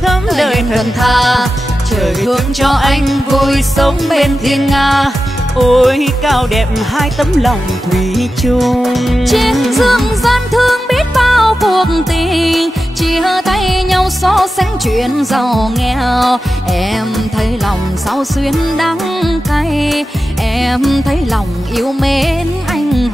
thắm đời cần tha. trời thương cho anh vui sống bên thiên nga. Ôi cao đẹp hai tấm lòng thủy chung. Trên dương gian thương biết bao cuộc tình chia tay nhau so sánh chuyện giàu nghèo. Em thấy lòng sao xuyên đắng cay em thấy lòng yêu mến anh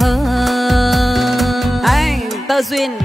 hơn. Đấy, tơ duyên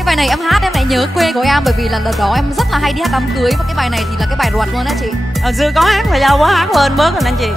cái bài này em hát em lại nhớ quê của em bởi vì là lần đó em rất là hay đi hát đám cưới và cái bài này thì là cái bài ruột luôn á chị hồi xưa có hát mà đâu có hát quên bớt rồi anh chị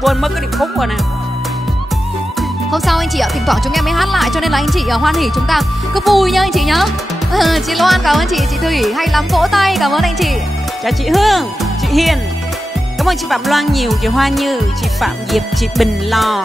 quên mất cái điệp khúc rồi nè Không sao anh chị ạ, thỉnh thoảng chúng em mới hát lại cho nên là anh chị à, hoan hỉ chúng ta cứ vui nhá anh chị nhá. Ừ, chị Loan cảm ơn chị, chị Thủy hay lắm vỗ tay, cảm ơn anh chị. chào chị hương chị hiền cảm ơn chị phạm loan nhiều chị hoa như chị phạm diệp chị bình lò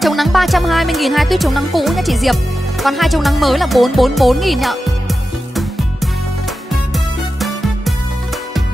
Chống nắng 320 nghìn hai tuyết chống nắng cũ nha chị Diệp. Còn hai chống nắng mới là 444 nghìn ạ.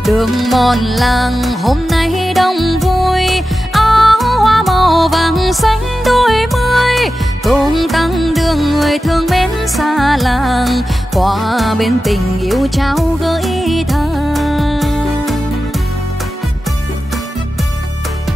Đường mòn làng hôm nay đông vui, áo hoa màu vàng xanh đôi mươi. Tung tăng đường người thương mến xa làng, qua bên tình yêu trao gửi thơ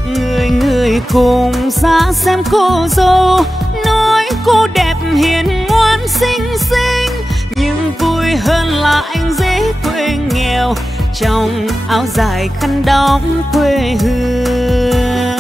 người người cùng ra xem cô dâu nói cô đẹp hiền xinh xinh. Nhưng vui hơn là anh dễ quê nghèo. Trong áo dài khăn đóng quê hương.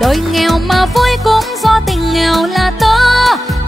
Đời nghèo mà vui cũng do tình nghèo là tớ.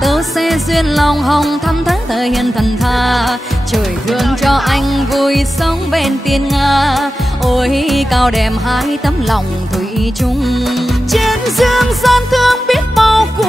Tớ sẽ duyên lòng hồng thăm tháng thời hiền thần tha. Trời thương cho anh vui sống bên tiên nga. Ôi cao đẹp hai tấm lòng thủy chung. Trên dương gian thương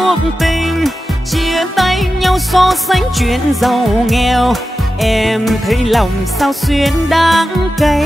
cuộc tình chia tay nhau so sánh chuyện giàu nghèo. Em thấy lòng sao xuyên đáng cay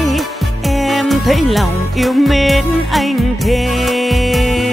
em thấy lòng yêu mến anh thêm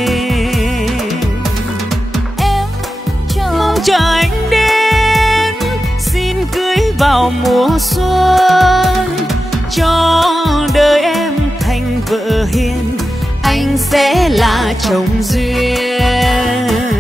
em chờ mong chờ anh đến xin cưới vào mùa xuân. Cho đời em thành vợ hiền anh sẽ là chồng duyên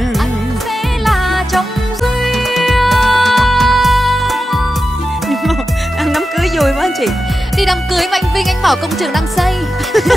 vui quá anh chị. Đi đám cưới mà anh vinh anh bảo công trường đang xây.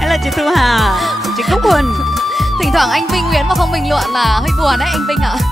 Hay là chị thu hà chị cúc huỳnh thỉnh thoảng anh vinh nguyễn mà không bình luận là hơi buồn đấy anh vinh ạ.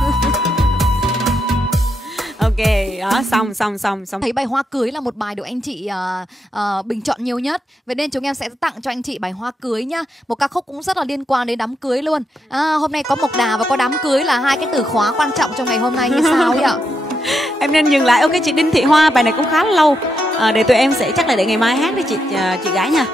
Ok đó xong xong xong xong. Thấy bài hoa cưới là một bài được anh chị uh, uh, bình chọn nhiều nhất. Vậy nên chúng em sẽ tặng cho anh chị bài hoa cưới nhá. Một ca khúc cũng rất là liên quan đến đám cưới luôn. À, hôm nay có mộc đà và có đám cưới là hai cái từ khóa quan trọng trong ngày hôm nay như sao ấy ạ em nên dừng lại. Ok chị đinh thị hoa bài này cũng khá là lâu. À, để tụi em sẽ chắc là để ngày mai hát với chị uh, chị gái nha.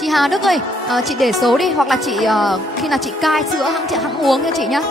Chị hà đức ơi uh, chị để số đi hoặc là chị uh, khi nào chị cai sữa hãng chị hãng uống nha chị nhá.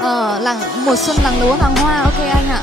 Ờ làng mùa xuân làng lúa làng hoa ok anh ạ.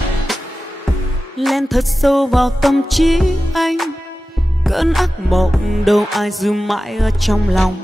Lên thật sâu vào tâm trí anh cơn ác mộng đâu ai giữ mãi ở trong lòng.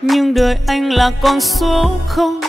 Nhưng đời anh là con số không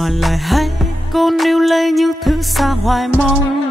mà lại hay cô níu lấy những thứ xa hoài mong.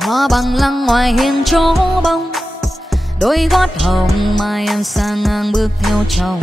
Hoa bằng lăng ngoài hiên chỗ bông đôi gót hồng mai em sang ngang bước theo chồng.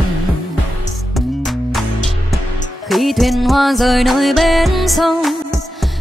Khi thuyền hoa rời nơi bên sông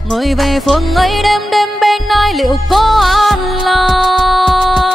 ngồi về phương ấy đêm đêm bên ai liệu có an lòng?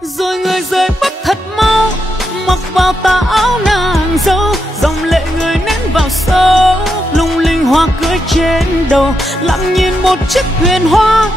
Rồi người rời mất thật mau mặc vào tà áo nàng dâu nén lung linh hoa cưới trên đầu, lặng nhìn một chiếc thuyền hoa.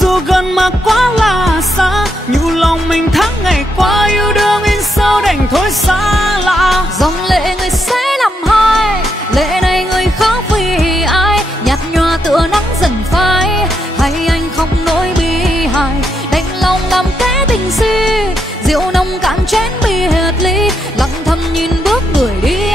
Dù gần mà quá là xa nhu lòng mình tháng ngày qua yêu đương in sâu đành thôi xa lạ. Dòng lệ người sẽ làm hai, lệ này người khóc vì ai? Nhạt nhòa tựa nắng dần phai, hay anh không nỗi bi hài? Đành lòng làm kẻ tình si, rượu nồng cạn chén biệt ly, lặng thầm nhìn bước người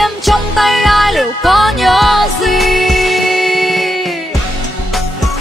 em trong tay ai liệu có nhớ gì?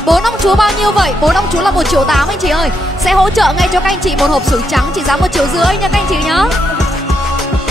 Bốn ông chúa bao nhiêu vậy? Bốn ông chúa là một triệu tám anh chị ơi. Sẽ hỗ trợ ngay cho các anh chị một hộp sủi trắng trị giá một triệu rưỡi nha các anh chị nhá.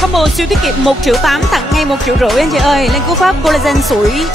Combo siêu tiết kiệm 1 triệu 8 tặng ngay 1 triệu rưỡi anh chị ơi. Lên cú pháp collagen sủi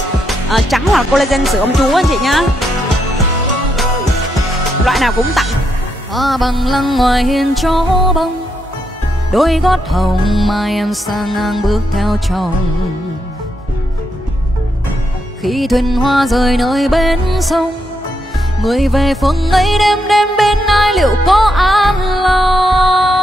uh, trắng hoặc collagen sữa ông chúa anh chị nhá. Loại nào cũng tặng. Hoa bằng lăng ngoài hiên chỗ bông đôi gót hồng mai em sang ngang bước theo chồng. Khi thuyền hoa rời nơi bên sông, người về phương ấy đêm đêm bên ai, liệu có an lòng?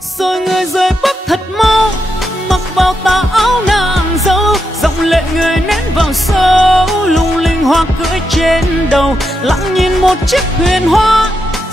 Rồi người rời bước thật mau, mặc vào tà áo nàng dâu, giọng lệ người nén vào sâu, lung linh hoa cưỡi trên đầu, lặng nhìn một chiếc thuyền hoa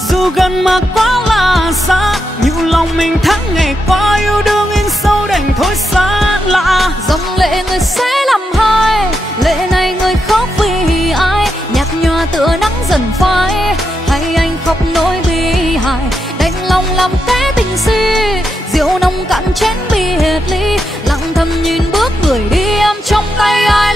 dù gần mà quá là xa nhiều lòng mình tháng ngày qua yêu đương in sâu đành thôi xa lạ. Dòng lệ người sẽ làm hai, lệ này người khóc vì ai? Nhạt nhòa tựa nắng dần phai, hay anh khóc nỗi bi hài? Đành lòng làm kẻ tình si, rượu nồng cạn chén biệt ly. Lặng thầm nhìn bước người đi, em trong tay ai,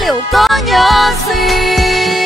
liệu có nhớ gì?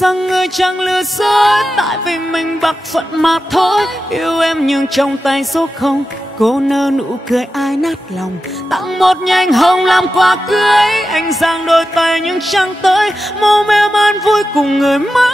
Rằng người chẳng lừa dối, tại vì mình bạc phận mà thôi. Yêu em nhưng trong tay số không, cô nơ nụ cười ai nát lòng. Tặng một nhành hồng làm quà cưới, anh giang đôi tay nhưng chẳng tới màu em man vui cùng người mới.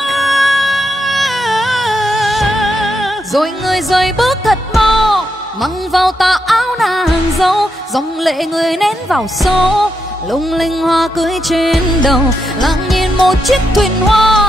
Rồi người rời bước thật mau măng vào tà áo nàng dâu. Dòng lệ người nén vào số lung linh hoa cưới trên đầu. Lặng nhìn một chiếc thuyền hoa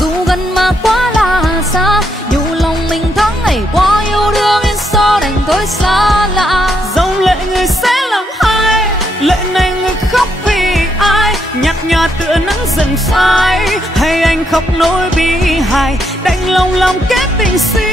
dù gần mà quá là xa, dù lòng mình tháng ngày qua yêu đương nên sao đành thôi xa lạ. Dòng lệ người sẽ làm hai, lệ này người khóc vì ai? Nhạt nhòa tựa nắng dần phai, hay anh khóc nỗi bi hài? Đành lòng lòng kết tình si,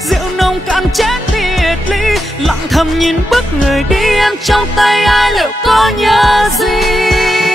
rượu nồng cạn chén biệt ly. Lặng thầm nhìn bước người đi, em trong tay ai, liệu có nhớ gì?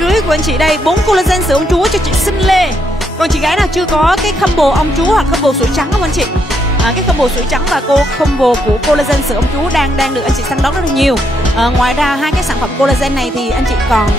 Cưới của anh chị đây. Bốn collagen sữa ông chúa cho chị Sinh Lê. Còn chị gái nào chưa có cái combo ông chúa hoặc combo sủi trắng không anh chị? À, cái combo sủi trắng và cô combo của collagen sữa ông chúa đang đang được anh chị săn đón rất là nhiều. À, ngoài ra hai cái sản phẩm collagen này thì anh chị còn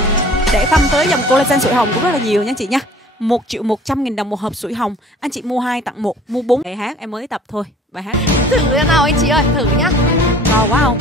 để tâm tới dòng collagen sủi hồng cũng rất là nhiều nha chị nha. 1 triệu 100 nghìn đồng một hộp sủi hồng. Anh chị mua hai tặng một Mua bốn. Bài hát em mới tập thôi Bài hát. Thử ra nào anh chị ơi Thử nhá. To quá không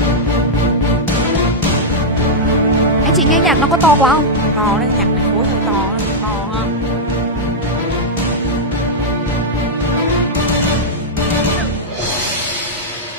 Anh chị nghe nhạc nó có to quá không? To đấy nhạc này phối hơi to To ha.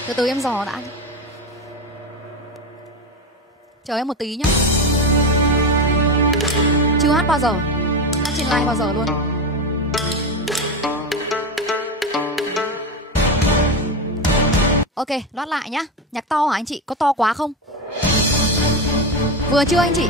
Từ từ em dò đã. Chờ em một tí nhá. Chưa hát bao giờ. Hát trên live bao giờ luôn. Ok, loát lại nhá. Nhạc to hả anh chị? Có to quá không? Vừa chưa anh chị?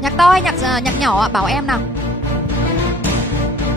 Nhạc to hay nhạc ờ, nhạc nhỏ ạ? Bảo em nào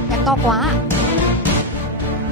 Nhạc to quá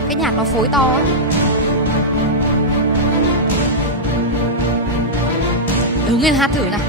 Cái nhạc nó phối to ấy. Ừ, Đứng lên hát thử này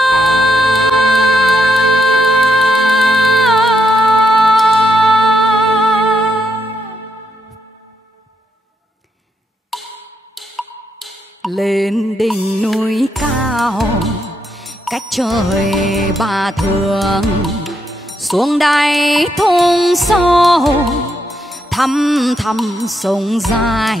sông dài.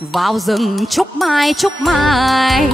Vào rừng trúc mai trúc mai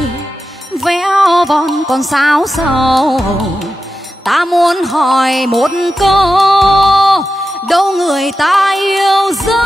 véo von con sáo sầu. Ta muốn hỏi một câu, đâu người ta yêu dấu?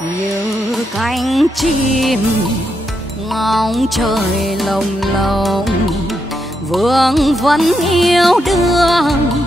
Như cánh chim ngóng trời lồng lộng vương vẫn yêu đương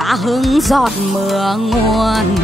ta hứng giọt mưa nguồn.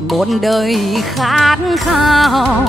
Một đời khát khao,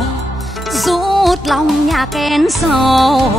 rút lòng nhà kén sầu.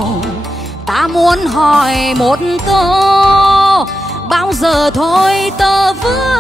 Ta muốn hỏi một câu, bao giờ thôi tơ vương?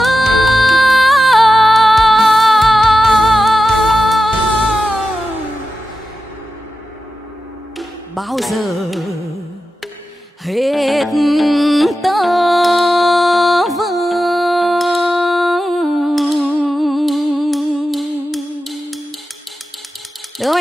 Bao giờ hết tơ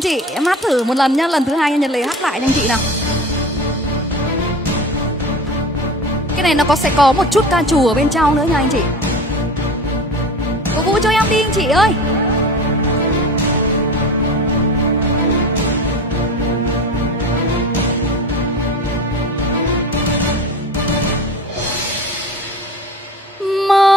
anh chị? Em hát thử một lần nhá, Lần thứ hai Nhật Lệ hát lại cho anh chị nào Cái này nó có, sẽ có một chút ca trù ở bên trong nữa nha anh chị Cổ vũ cho em đi anh chị ơi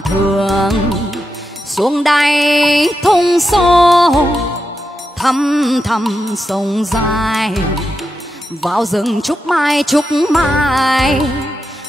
thường xuống đây thung xô, thăm thăm sông dài. Vào rừng trúc mai trúc mai,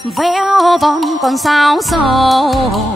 véo von con sao sầu.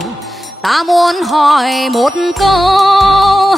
Ta muốn hỏi một câu,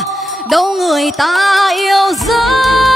đâu người ta yêu dấu?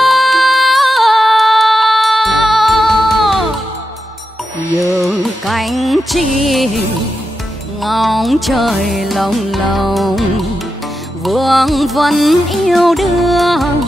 Nhớ cánh chim ngóng trời lồng lồng. Vương vẫn yêu đương,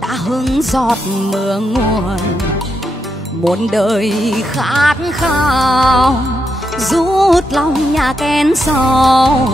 ta hứng giọt mưa nguồn. Một đời khát khao, rút lòng nhà kén sâu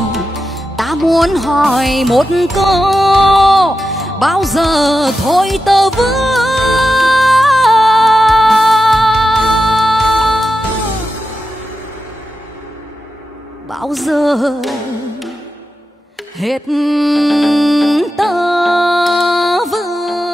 ta muốn hỏi một câu, bao giờ thôi tơ vương bao giờ hết tơ vương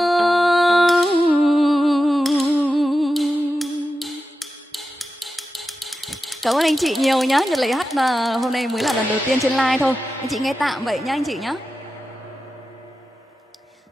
cảm ơn anh chị nhiều nhá nhật lệ hát là hôm nay mới là lần đầu tiên trên live thôi anh chị nghe tạm vậy nhá anh chị nhá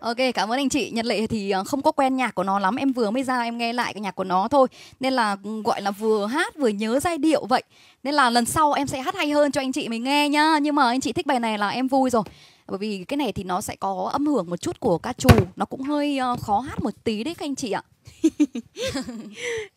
Ok, cảm ơn anh chị. Nhật Lệ thì à, không có quen nhạc của nó lắm. Em vừa mới ra em nghe lại cái nhạc của nó thôi. Nên là ừ, gọi là vừa hát vừa nhớ giai điệu vậy. Nên là lần sau em sẽ hát hay hơn cho anh chị mình nghe nhá. Nhưng mà anh chị thích bài này là em vui rồi. Bởi vì cái này thì nó sẽ có âm hưởng một chút của ca trù. Nó cũng hơi ờ, khó hát một tí đấy các anh chị ạ. yeah,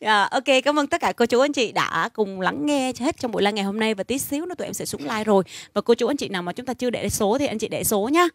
dạ, ok cảm ơn tất cả cô chú anh chị đã cùng lắng nghe hết trong buổi live ngày hôm nay và tí xíu nữa tụi em sẽ xuống live rồi và cô chú anh chị nào mà chúng ta chưa để số thì anh chị để số nhá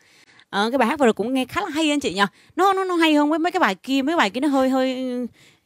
à, cái bài hát vừa rồi cũng nghe khá là hay anh chị nhỉ nó nó nó hay hơn với mấy cái bài kia mấy bài kia nó hơi hơi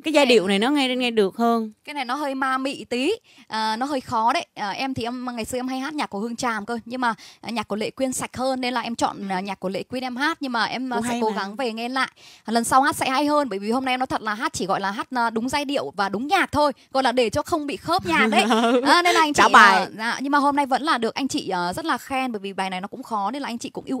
cái giai điệu này nó nghe nghe được hơn. Cái này nó hơi ma mị tí à, nó hơi khó đấy. À, em thì em ngày xưa em hay hát nhạc của hương tràm cơ nhưng mà à, nhạc của lệ quyên sạch hơn nên là em chọn à, nhạc của lệ quyên em hát nhưng mà em Cũng sẽ cố mà. gắng về nghe lại. Lần sau hát sẽ hay hơn bởi vì hôm nay em nói thật là hát chỉ gọi là hát đúng giai điệu và đúng nhạc thôi gọi là để cho không bị khớp nhạc đấy. À, nên là anh chị Trả bài. à, nhưng mà hôm nay vẫn là được. Anh chị rất là khen bởi vì bài này nó cũng khó nên là anh chị cũng ưu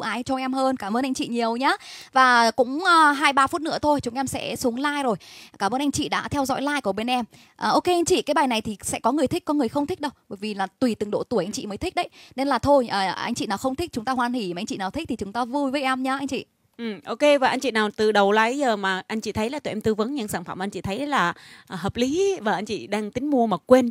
ái cho em hơn. Cảm ơn anh chị nhiều nhá. Và cũng hai ba phút nữa thôi chúng em sẽ xuống live rồi. Cảm ơn anh chị đã theo dõi like của bên em. À, ok anh chị cái bài này thì sẽ có người thích có người không thích đâu. Bởi vì là tùy từng độ tuổi anh chị mới thích đấy. Nên là thôi à, anh chị nào không thích chúng ta hoan hỉ mà anh chị nào thích thì chúng ta vui với em nhá anh chị. Ừ, ok. Và anh chị nào từ đầu lấy giờ mà anh chị thấy là tụi em tư vấn những sản phẩm anh chị thấy là à, hợp lý và anh chị đang tính mua mà quên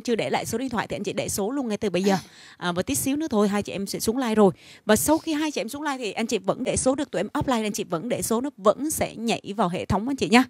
chưa để lại số điện thoại thì anh chị để số luôn ngay từ bây giờ. À, và tí xíu nữa thôi hai chị em sẽ xuống live rồi. Và sau khi hai chị em xuống live thì anh chị vẫn để số được tụi em offline anh chị vẫn để số nó vẫn sẽ nhảy vào hệ thống anh chị nha.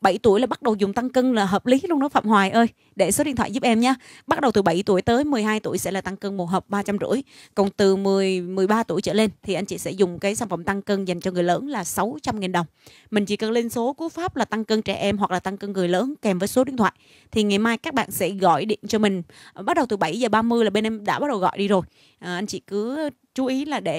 7 tuổi là bắt đầu dùng tăng cân là hợp lý luôn đó Phạm Hoài ơi để số điện thoại giúp em nha bắt đầu từ 7 tuổi tới 12 tuổi sẽ là tăng cân một hộp ba trăm rưỡi. Còn từ 10 13 tuổi trở lên thì anh chị sẽ dùng cái sản phẩm tăng cân dành cho người lớn là 600 000 đồng. Mình chỉ cần lên số cú pháp là tăng cân trẻ em hoặc là tăng cân người lớn kèm với số điện thoại. Thì ngày mai các bạn sẽ gọi điện cho mình. Bắt đầu từ 7 giờ 30 là bên em đã bắt đầu gọi đi rồi. À, anh chị cứ chú ý là để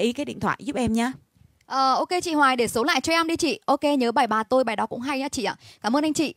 ý cái điện thoại giúp em nha Ờ, ok chị Hoài để số lại cho em đi chị. Ok nhớ bài bà tôi bài đó cũng hay nhá chị ạ. Cảm ơn anh chị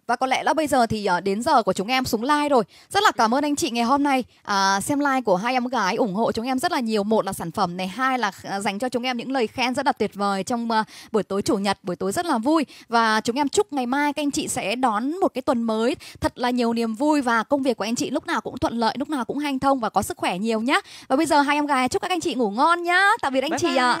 và có lẽ là bây giờ thì ờ, đến giờ của chúng em xuống live rồi. Rất là cảm ơn anh chị ngày hôm nay à, Xem live của hai em gái ủng hộ chúng em rất là nhiều. Một là sản phẩm này, hai là à, dành cho chúng em những lời khen rất là tuyệt vời Trong à, buổi tối chủ nhật, buổi tối rất là vui. Và chúng em chúc ngày mai các anh chị sẽ đón một cái tuần mới Thật là nhiều niềm vui và công việc của anh chị lúc nào cũng thuận lợi Lúc nào cũng hanh thông và có sức khỏe nhiều nhá. Và bây giờ hai em gái chúc các anh chị ngủ ngon nhá. Tạm biệt anh Bye chị ạ.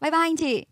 Bye bye anh chị